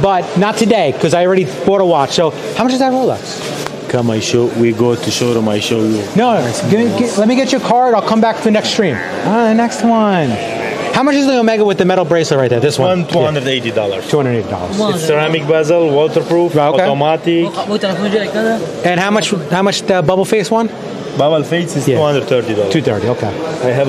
but not today because I already bought a watch. So how much is that Rolex? Come, I show. We go to showroom. I show you. No, no, no. Give me, get, let me get your card. I'll come back for the next stream. Ah, the next one. How much is the Omega with the metal bracelet right there? This one. One two hundred eighty dollars. Two hundred eighty dollars. It's ceramic bezel, waterproof, Okay. automatic. Oh, oh, oh, and how much? How much the bubble face one? Bubble face is Yeah. two hundred thirty dollars. Two thirty. Okay. I have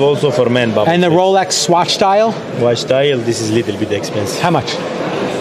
also for men bubble. And the Rolex swatch style? watch style. This is little bit expensive. How much?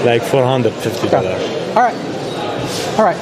Like four hundred fifty dollars. All right. All right.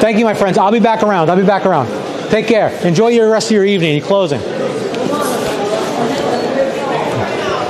Thank you, my friends. I'll be back around. I'll be back around. Take care. Enjoy your rest of your evening. You're closing.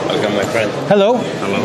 Welcome, my friend. Hello. Hello.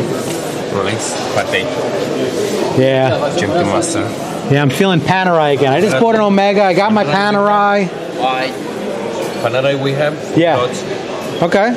Rolex, Patek, Yeah. Jim to Yeah, I'm feeling Panerai again. I just bought an Omega. I got my Panerai. Why? Panerai we have. Yeah. Lots. Okay.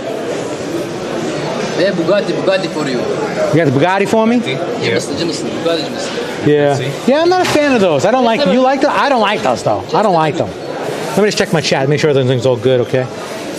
Yeah, Bugatti, Bugatti for you. You got the Bugatti for me? Jameson, Jameson, Bugatti Jameson. Yeah. Yeah, I'm not a fan of those. I don't like You like them? I don't like those, though. I don't like them. Let me just check my chat, make sure everything's all good, okay?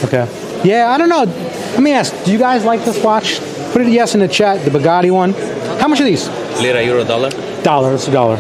Okay. Yeah, I don't know. Let me ask, do you guys like this watch? Put a yes in the chat, the Bugatti one. How much are these? Lira, euro, dollar. Dollar, it's a dollar.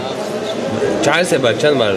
چهارصد بر چند بر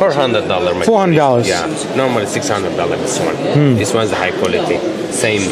$400 $400 yeah normally $600 this one hmm. this one's the high quality same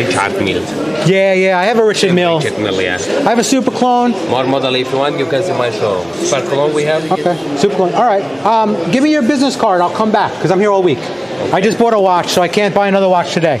Richard Mille yeah yeah I have a Richard same Mill Richard yeah I have a super clone more model if you want you can see my show super clone we have okay super clone alright um, give me your business card I'll come back because I'm here all week okay. I just bought a watch so I can't buy another watch today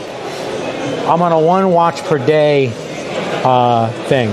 I'm on a one watch per day uh, thing.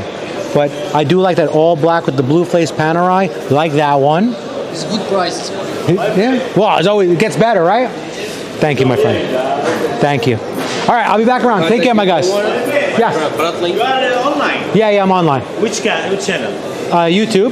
But I do like that all black with the blue face Panerai. Like that one. It's a good price. Yeah. Well, it's always, it gets better, right? Thank you, my friend. Thank you. All right, I'll be back around. Take care, my guys. Yeah. You are online. Yeah, yeah, I'm online. Which ca- which channel? Uh, YouTube,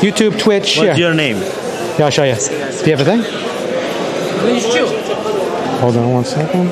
YouTube, Twitch. What's yeah. your name? Yeah, I'll show you. Do you have a thing? Hold on one second.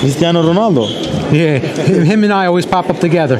Cristiano Ronaldo. Yeah, him him and I always pop up together.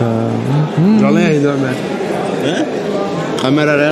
Um,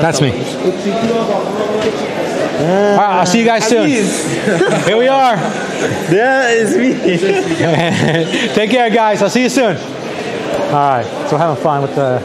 That's me. All right, I'll see you guys soon. Here we are. That is me. Take care, guys. I'll see you soon. All right, so having fun with the.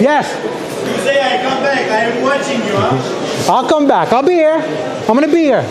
Yes, You say I come back. I am watching you, huh? I'll come back. I'll be here. I'm gonna be here.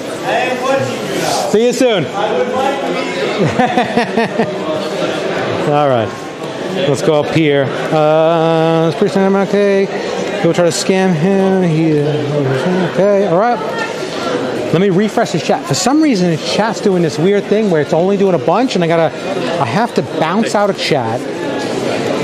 See you soon. To. All right. Let's go up here. Uh, it's I'm Okay. Go try to scam him. He, okay. All right. Let me refresh the chat. For some reason, the chat's doing this weird thing where it's only doing a bunch, and I gotta, I have to bounce out of chat.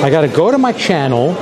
I gotta go to my channel,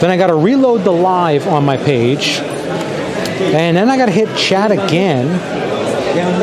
then I gotta reload the live on my page, And then I got to hit chat again.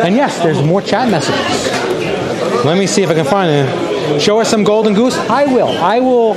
And yes, there's more chat messages. Let me see if I can find it. Show us some golden goose. I will. I will.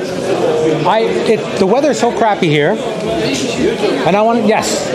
I. It, the weather is so crappy here, and I want. Yes.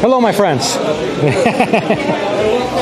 Hello, my friends.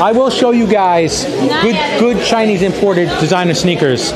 I will show you guys good, good Chinese imported designer sneakers,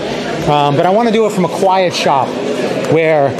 um, but I want to do it from a quiet shop where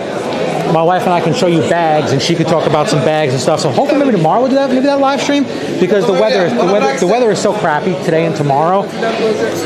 my wife and I can show you bags, and she could talk about some bags and stuff. So hopefully maybe tomorrow we'll do that, maybe that live stream, because the weather, the weather, the weather is so crappy today and tomorrow.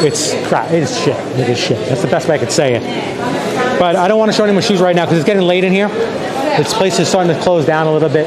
It's crap. It is shit. It is shit. That's the best way I could say it. But I don't want to show any more shoes right now because it's getting late in here. This place is starting to close down a little bit.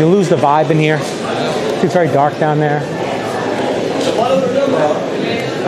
You lose the vibe in here. It's very dark down there.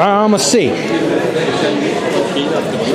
Um, let's see.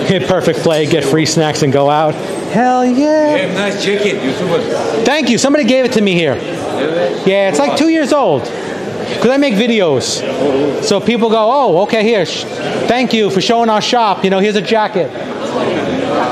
Hit perfect play, get free snacks, and go out. Hell yeah! nice jacket, YouTuber. Thank you. Somebody gave it to me here. Yeah, it's like two years old. Because I make videos. So people go, oh, okay, here. sh- Thank you for showing our shop. You know, here's a jacket.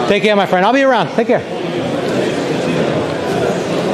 Take care, my friend. I'll be around. Take care.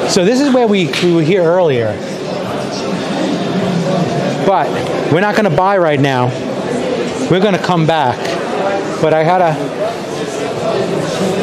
So this is where we, we were here earlier. But we're not going to buy right now. We're going to come back. But I had a.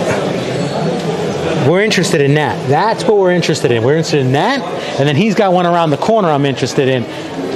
We're interested in that. That's what we're interested in. We're interested in that. And then he's got one around the corner I'm interested in.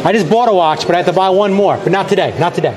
I just bought a watch, but I have to buy one more. But not today. Not today.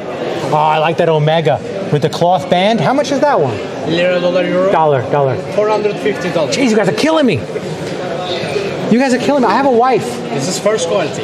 Oh, I like that Omega with the cloth band. How much is that one? Lira, dollar, euro. Dollar, dollar. Four hundred fifty dollars. Jeez, you guys are killing me. You guys are killing me. I have a wife. This is first quality.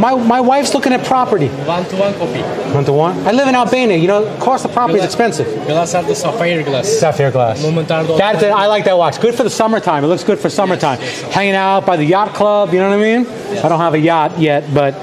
My, my wife's looking at property. One to one copy. One to one? I live in Albania. You know, cost of property is expensive. Glass are the sapphire glass. Sapphire glass. Momentar That's it. I like that watch. Good for the summertime. It looks good for summertime. Hanging out by the yacht club. You know what I mean? I don't have a yacht yet, but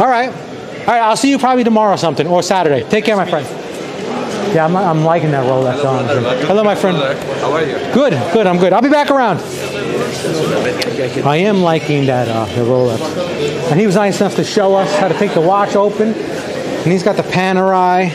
all right. All right. I'll see you probably tomorrow or something or Saturday. Take care, my friend. Yeah, I'm, I'm liking that Rolex on. Hello, my friend. How are you? Good, good. I'm good. I'll be back around. I am liking that uh, the Rolex, and he was nice enough to show us how to take the watch open. And he's got the Panerai.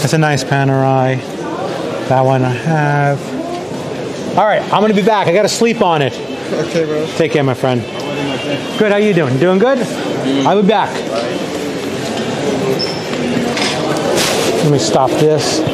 That's a nice Panerai. That one I have. All right, I'm gonna be back. I gotta sleep on it. Okay, bro. Take care, my friend. Good. How you doing? Doing good? I'll be back. Let me stop this.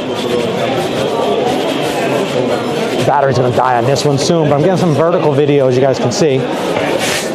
Battery's gonna die on this one soon, but I'm getting some vertical video as you guys can see.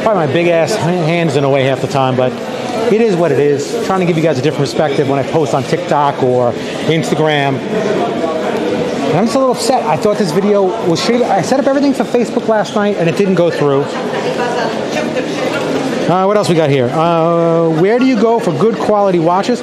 Probably my big ass hands in the way half the time, but it is what it is. trying to give you guys a different perspective when I post on TikTok or Instagram. And I'm just a little upset. I thought this video was should I set up everything for Facebook last night and it didn't go through. Uh, what else we got here? Uh, where do you go for good quality watches?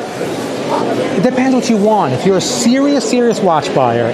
It depends what you want. If you're a serious, serious watch buyer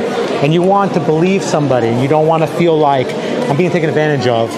and you want to believe somebody, you don't want to feel like I'm being taken advantage of,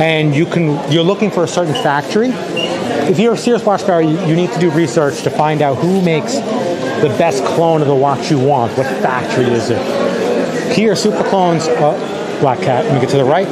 and you can, you're looking for a certain factory. If you're a serious watch buyer, you, you need to do research to find out who makes the best clone of the watch you want. What factory is it? Here, super clones. Uh, Black Cat. Let me get to the right.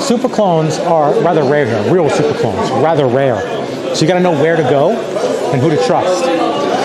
Super clones are rather rare here. Real super clones, rather rare. So you got to know where to go and who to trust.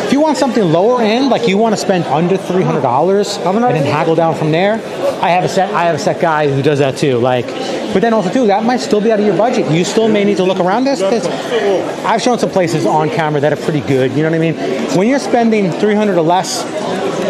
If you want something lower end, like you want to spend under three hundred dollars and then haggle down from there, I have a set. I have a set guy who does that too. Like, but then also too, that might still be out of your budget. You still may need to look around this. this I've shown some places on camera that are pretty good. You know what I mean? When you're spending three hundred or less,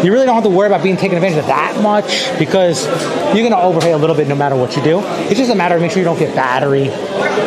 you really don't have to worry about being taken advantage of that much because you're going to overpay a little bit no matter what you do. It's just a matter of making sure you don't get battery.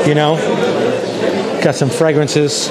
You know. Got some fragrances.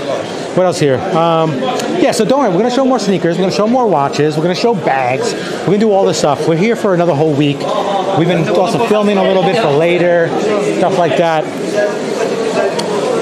What else here? Um, yeah, so don't worry. We're going to show more sneakers. We're going to show more watches. We're going to show bags. We're going to do all this stuff. We're here for another whole week. We've been also filming a little bit for later, stuff like that.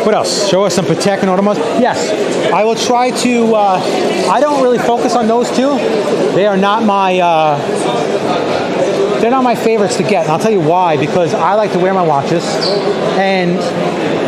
What else? Show us some Patek and Audemars. Yes, I will try to. Uh, I don't really focus on those two. They are not my. Uh, they're not my favorites to get. And I'll tell you why. Because I like to wear my watches, and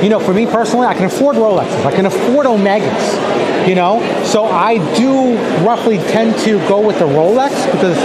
you know, for me personally, I can afford Rolexes. I can afford Omegas. You know, so I do roughly tend to go with the Rolex because,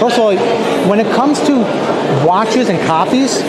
first of all, when it comes to watches and copies,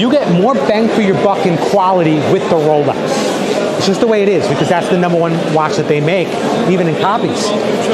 you get more bang for your buck in quality with the Rolex. Just the way it is because that's the number one watch that they make, even in copies.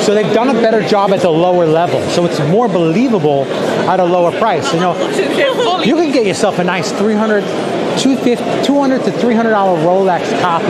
So they've done a better job at the lower level. So it's more believable at a lower price. You know, you can get yourself a nice 300, 250, 200 to 300 dollar Rolex copy,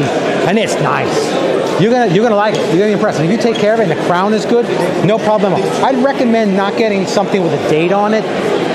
and it's nice. You're gonna you're gonna like it. You're gonna be impressed. And if you take care of it and the crown is good, no problem. I'd recommend not getting something with a date on it,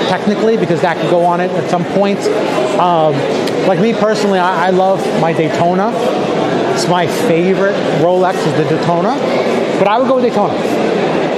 technically, because that could go on it at some point. Um, like me personally, I, I love my Daytona. It's my favorite Rolex is the Daytona, but I would go with Daytona.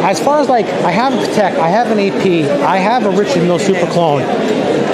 As far as like, I have a Patek, I have an AP, I have a Richard Mille Super Clone.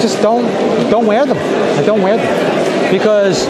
Just don't don't wear them. I don't wear them because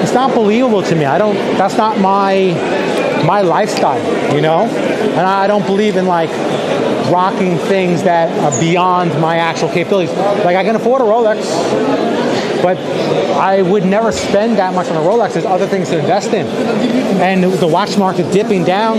it's not believable to me. I don't. That's not my my lifestyle, you know. And I don't believe in like rocking things that are beyond my actual capabilities. Like I can afford a Rolex, but I would never spend that much on a Rolex. There's other things to invest in, and the watch market dipping down.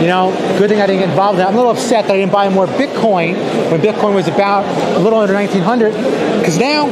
You know, good thing I didn't get involved in that. I'm a little upset that I didn't buy more Bitcoin when Bitcoin was about a little under 1900, because now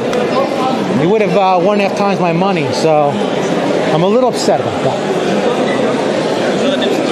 it would have uh, one and a half times my money. So I'm a little upset about that.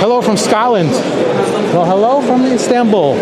Hello from Scotland. Well, hello from Istanbul.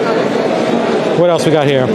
What else we got here?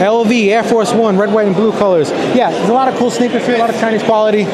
LV, Air Force One, red, white, and blue colors. Yeah, there's a lot of cool sneakers here, a lot of Chinese quality.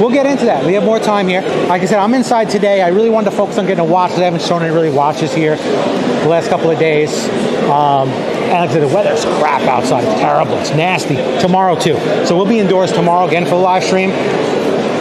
We'll get into that. We have more time here. Like I said, I'm inside today. I really wanted to focus on getting a watch. I haven't shown any really watches here the last couple of days. Um, and the weather's crap outside. It's terrible. It's nasty. Tomorrow too. So we'll be indoors tomorrow again for the live stream.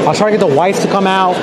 I'll try to get the wife to come out.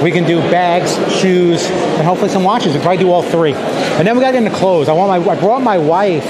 We can do bags, shoes, and hopefully some watches. We probably do all three. And then we got into clothes. I want my I brought my wife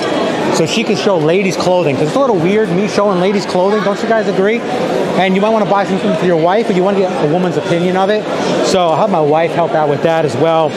so she can show ladies clothing because it's a little weird me showing ladies clothing. Don't you guys agree? And you might want to buy something for your wife, but you want to get a woman's opinion of it. So I'll have my wife help out with that as well.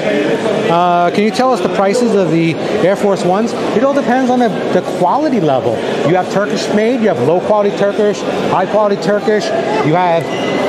Uh, can you tell us the prices of the Air Force Ones? It all depends on the, the quality level. You have Turkish made, you have low quality Turkish, high quality Turkish, you have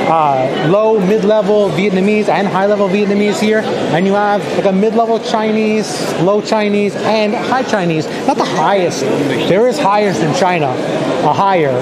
uh, low, mid-level Vietnamese and high-level Vietnamese here, and you have like a mid-level Chinese, low Chinese, and high Chinese. Not the highest. There is highest in China, a higher,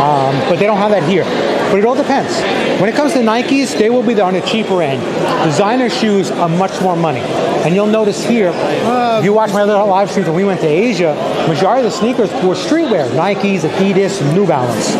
um, but they don't have that here. But it all depends. When it comes to Nikes, they will be there on the cheaper end. Designer shoes are much more money. And you'll notice here, if you watch my other live streams when we went to Asia, majority of the sneakers were streetwear. Nikes, Adidas, New Balance.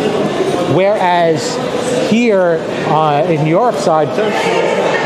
Whereas here uh, in Europe side,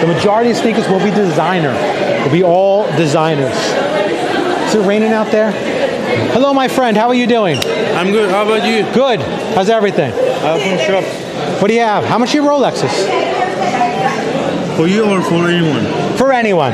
the majority of sneakers will be designer. Will be all designers. Is it raining out there? Hello, my friend. How are you doing? I'm good. How about you? Good. How's everything? I'm from shop. What do you have? How much are your Rolexes? For you or for anyone? For anyone.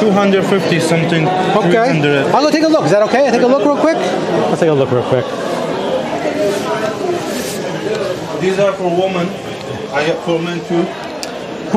250 something. Okay. 300. I'll go take a look. Is that okay? I take a look real quick? I'll take a look real quick. These are for women. I have for men too.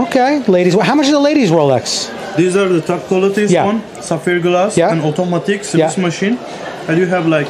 Okay, ladies. How much is the ladies Rolex? These are the top qualities Yeah. one. Sapphire glass Yeah. and automatic Swiss Yeah. machine. And you have like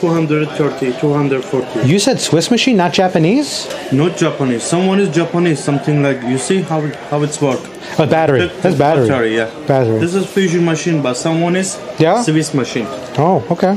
230, 240. You said Swiss machine, not Japanese? Not Japanese. Someone is Japanese. Something like you see how it, how it's work. A battery. That- That's battery. Battery, yeah. Battery. This is fusion machine, but someone is Yeah? Swiss machine. Oh, okay.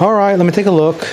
All right, let me take a look.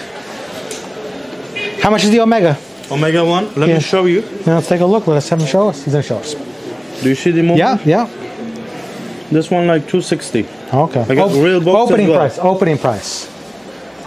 How much is the Omega? Omega one. Let Yeah. me show you. Yeah, let's take a look. Let's have him show us. He's gonna show us. Do you see the moment? Yeah, yeah. This one like 260. Okay. I got Op- real box opening well. price. Opening price.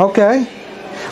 Okay.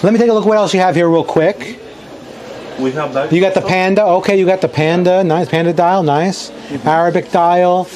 Let me take a look what else you have here real quick. We have that. You got the Panda. Okay, you got the Panda. Nice Panda dial. Nice. Mm-hmm. Arabic dial.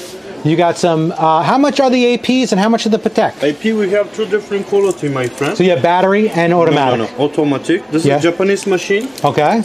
You got some. Uh, how much are the APs and how much are the Patek? AP we have two different quality, my friend. So you have battery and automatic. No, no, no. Automatic. This Yeah. is Japanese machine. Okay.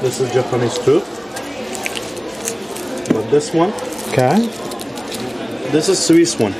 This is Japanese too. But this one, Okay. this is Swiss one.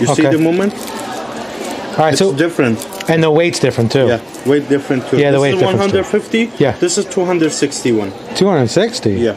You see Okay. the moment? All right. It's so different. and the weight's different too. Yeah, weight different too. Yeah, the this weight is difference too. 150. Yeah. This is 261. 260. Yeah.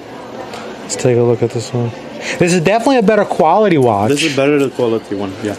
Let's take a look at this one. This is definitely a better quality watch. This is better quality one. Yeah.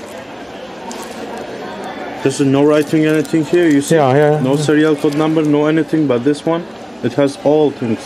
This is no writing anything here. You see? Yeah, yeah. No serial code number, no anything. But this one, it has all things.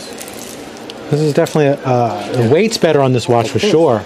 This is definitely a, uh, the weight's better on this watch for sure.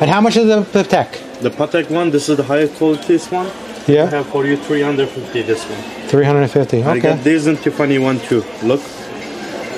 And how much is the Patek? The Patek one, this is the highest quality one. Yeah. I have for you 350 this one. 350. I Okay. got this and Tiffany one too. Look.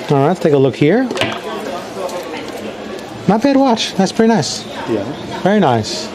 All right, let's take a look here. Not bad watch. That's pretty nice. Yeah. Very nice.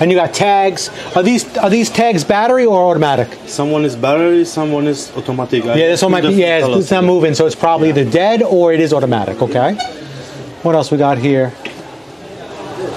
And you got tags. Are these are these tags battery or automatic? Someone is battery, someone is automatic. Yeah, this one might be. Yeah, it's, not moving, so it's probably either dead or it is automatic. Okay. What else we got here?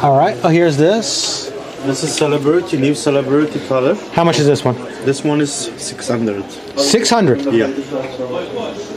All right. Oh, here's this. This is celebrity, new celebrity color. How much is this one? This one is 600. Six hundred. Yeah.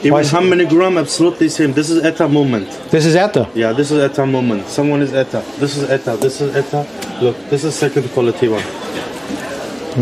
Even how many gram? Absolutely same. This is ETA moment. This is ETA. Yeah, this is ETA moment. Someone is ETA. This is ETA. This is ETA. Look, this is second quality one.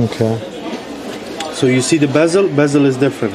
Okay. So you see the bezel? Bezel is different.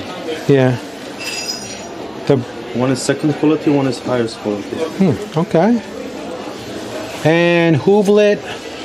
Yeah. The one is second quality, one is highest quality. Hmm, okay. And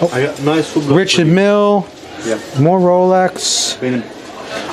Hublot. I got nice Hublot. Richard Mille. Yeah. More Rolex.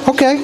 Okay.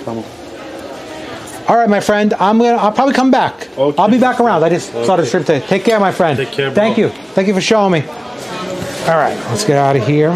All right, my friend. I'm gonna. I'll probably come back. I'll be back around. I just saw the trip today. Take care, my friend. Take care. Thank you. Thank you for showing me. All right, let's get out of here.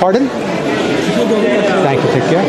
Pardon? Thank you. Take care.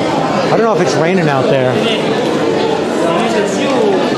I don't know if it's raining out there.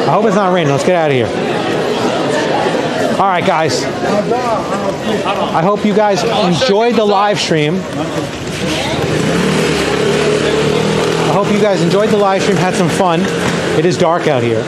I hope it's not raining. Let's get out of here. All right, guys. I hope you guys enjoyed the live stream. I hope you guys enjoyed the live stream, had some fun. It is dark out here.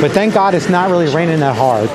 But thank God it's not really raining that hard.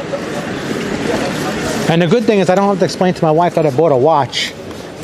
And the good thing is I don't have to explain to my wife that I bought a watch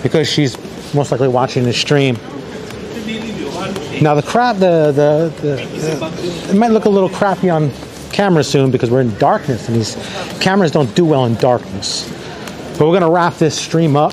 because she's most likely watching the stream. Now the crap, the, the, the, the it might look a little crappy on camera soon because we're in darkness and these cameras don't do well in darkness. But we're gonna wrap this stream up.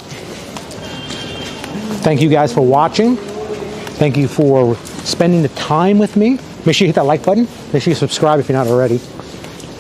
Thank you guys for watching. Thank you for spending the time with me. Make sure you hit that like button. Make sure you subscribe if you're not already.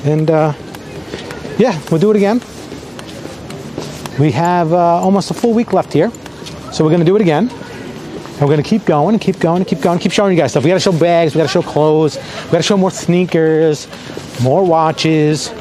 And uh, yeah, we'll do it again. We have uh, almost a full week left here. So we're gonna do it again. And we're gonna keep going keep going keep going, keep showing you guys stuff. We gotta show bags, we gotta show clothes, we gotta show more sneakers, more watches,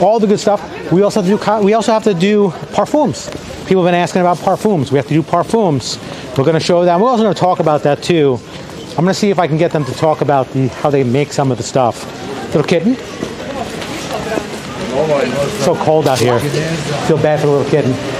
all the good stuff. We also have to do we also have to do parfums. People have been asking about parfums. We have to do parfums. We're gonna show that. We're also gonna talk about that too. I'm gonna see if I can get them to talk about the how they make some of the stuff. Little kitten. So cold out here. Feel bad for the little kitten.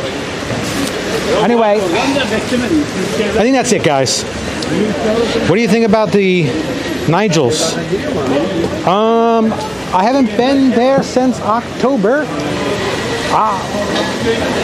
Anyway, I think that's it, guys. What do you think about the Nigels? Um, I haven't been there since October. Ah,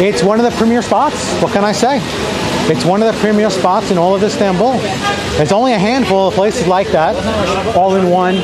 it's one of the premier spots. What can I say? It's one of the premier spots in all of Istanbul. There's only a handful of places like that, all in one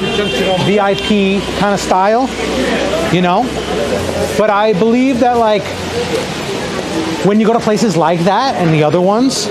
VIP kind of style, you know. But I believe that like when you go to places like that and the other ones,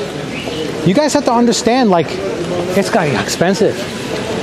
you guys have to understand like it's gonna be expensive.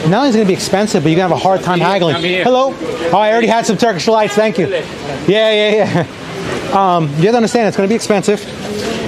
Not only is it gonna be expensive, but you're gonna have a hard time haggling. Hello. Oh, I already had some Turkish delights. Thank you. Yeah, yeah, yeah. Um, you have to understand it's gonna be expensive,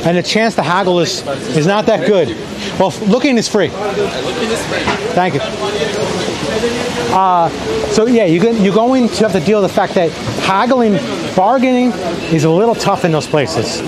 and the chance to haggle is is not that good. Well, looking is free. Thank you. Uh, so yeah, you go- you're going to have to deal with the fact that haggling, bargaining is a little tough in those places.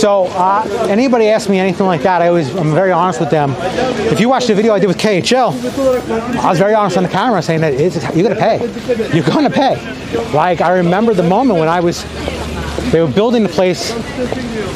So uh, anybody asks me anything like that, I always I'm very honest with them. If you watch the video I did with KHL, I was very honest on the camera saying that you're gonna pay. You're gonna pay. Like I remember the moment when I was they were building the place,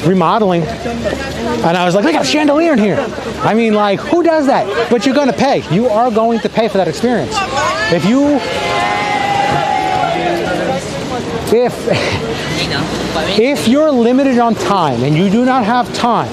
remodeling, and I was like, they got a chandelier in here. I mean, like, who does that? But you're going to pay. You are going to pay for that experience. If you, if, if you're limited on time and you do not have time,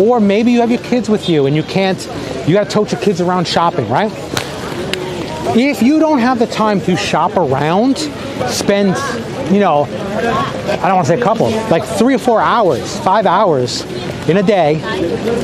or maybe you have your kids with you and you can't, you got to tote your kids around shopping, right? If you don't have the time to shop around, spend, you know, I don't want to say a couple, like three or four hours, five hours in a day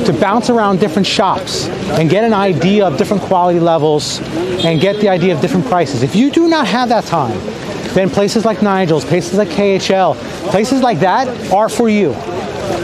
to bounce around different shops and get an idea of different quality levels and get the idea of different prices. If you do not have that time, then places like Nigel's, places like KHL, places like that are for you.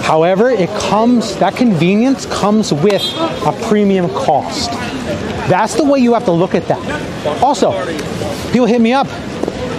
However, it comes, that convenience comes with a premium cost. That's the way you have to look at that. Also, people hit me up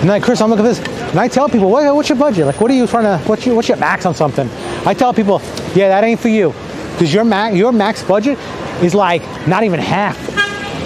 and like, Chris, I'm looking at this. And I tell people, what, what's your budget? Like, what are you trying to, what's your, what's your max on something? I tell people, yeah, that ain't for you. Because your max, your max budget is like not even half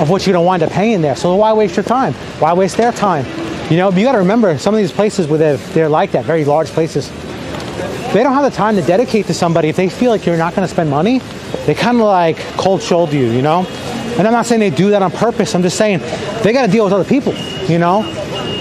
of what you're gonna wind up paying there. So why waste your time? Why waste their time? You know, you gotta remember some of these places where they're, they're like that, very large places. They don't have the time to dedicate to somebody. If they feel like you're not gonna spend money, they kind of like cold shoulder you, you know? And I'm not saying they do that on purpose. I'm just saying they gotta deal with other people, you know?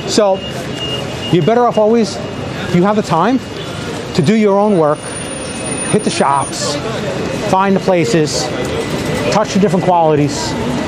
So you're better off always, if you have the time, to do your own work, hit the shops, find the places, touch the different qualities,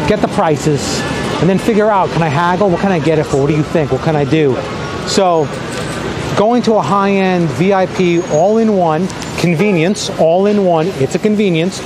get the prices, and then figure out can I haggle? What can I get it for? What do you think? What can I do? So, going to a high end VIP all in one, convenience, all in one, it's a convenience,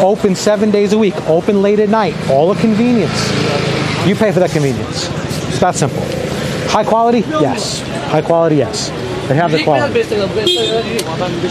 open seven days a week, open late at night, all a convenience. You pay for that convenience. It's that simple. High quality? Yes. High quality? Yes. They have the quality.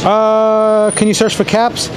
Uh, can you search for caps?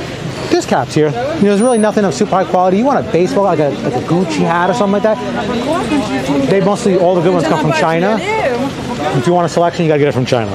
There's caps here. You know, there's really nothing of super high quality. You want a baseball, like a, like a Gucci hat or something like that? They mostly, all the good ones come from China. If you want a selection, you gotta get it from China.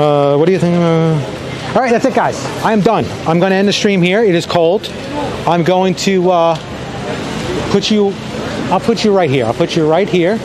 Uh, what do you think? Uh, all right, that's it, guys. I am done. I'm gonna end the stream here. It is cold. I'm going to uh, put you, I'll put you right here. I'll put you right here.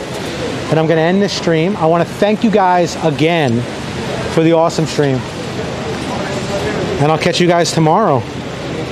And I'm gonna end this stream. I wanna thank you guys again for the awesome stream. And I'll catch you guys tomorrow.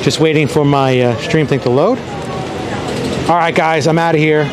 Just waiting for my uh, stream thing to load. All right, guys, I'm out of here.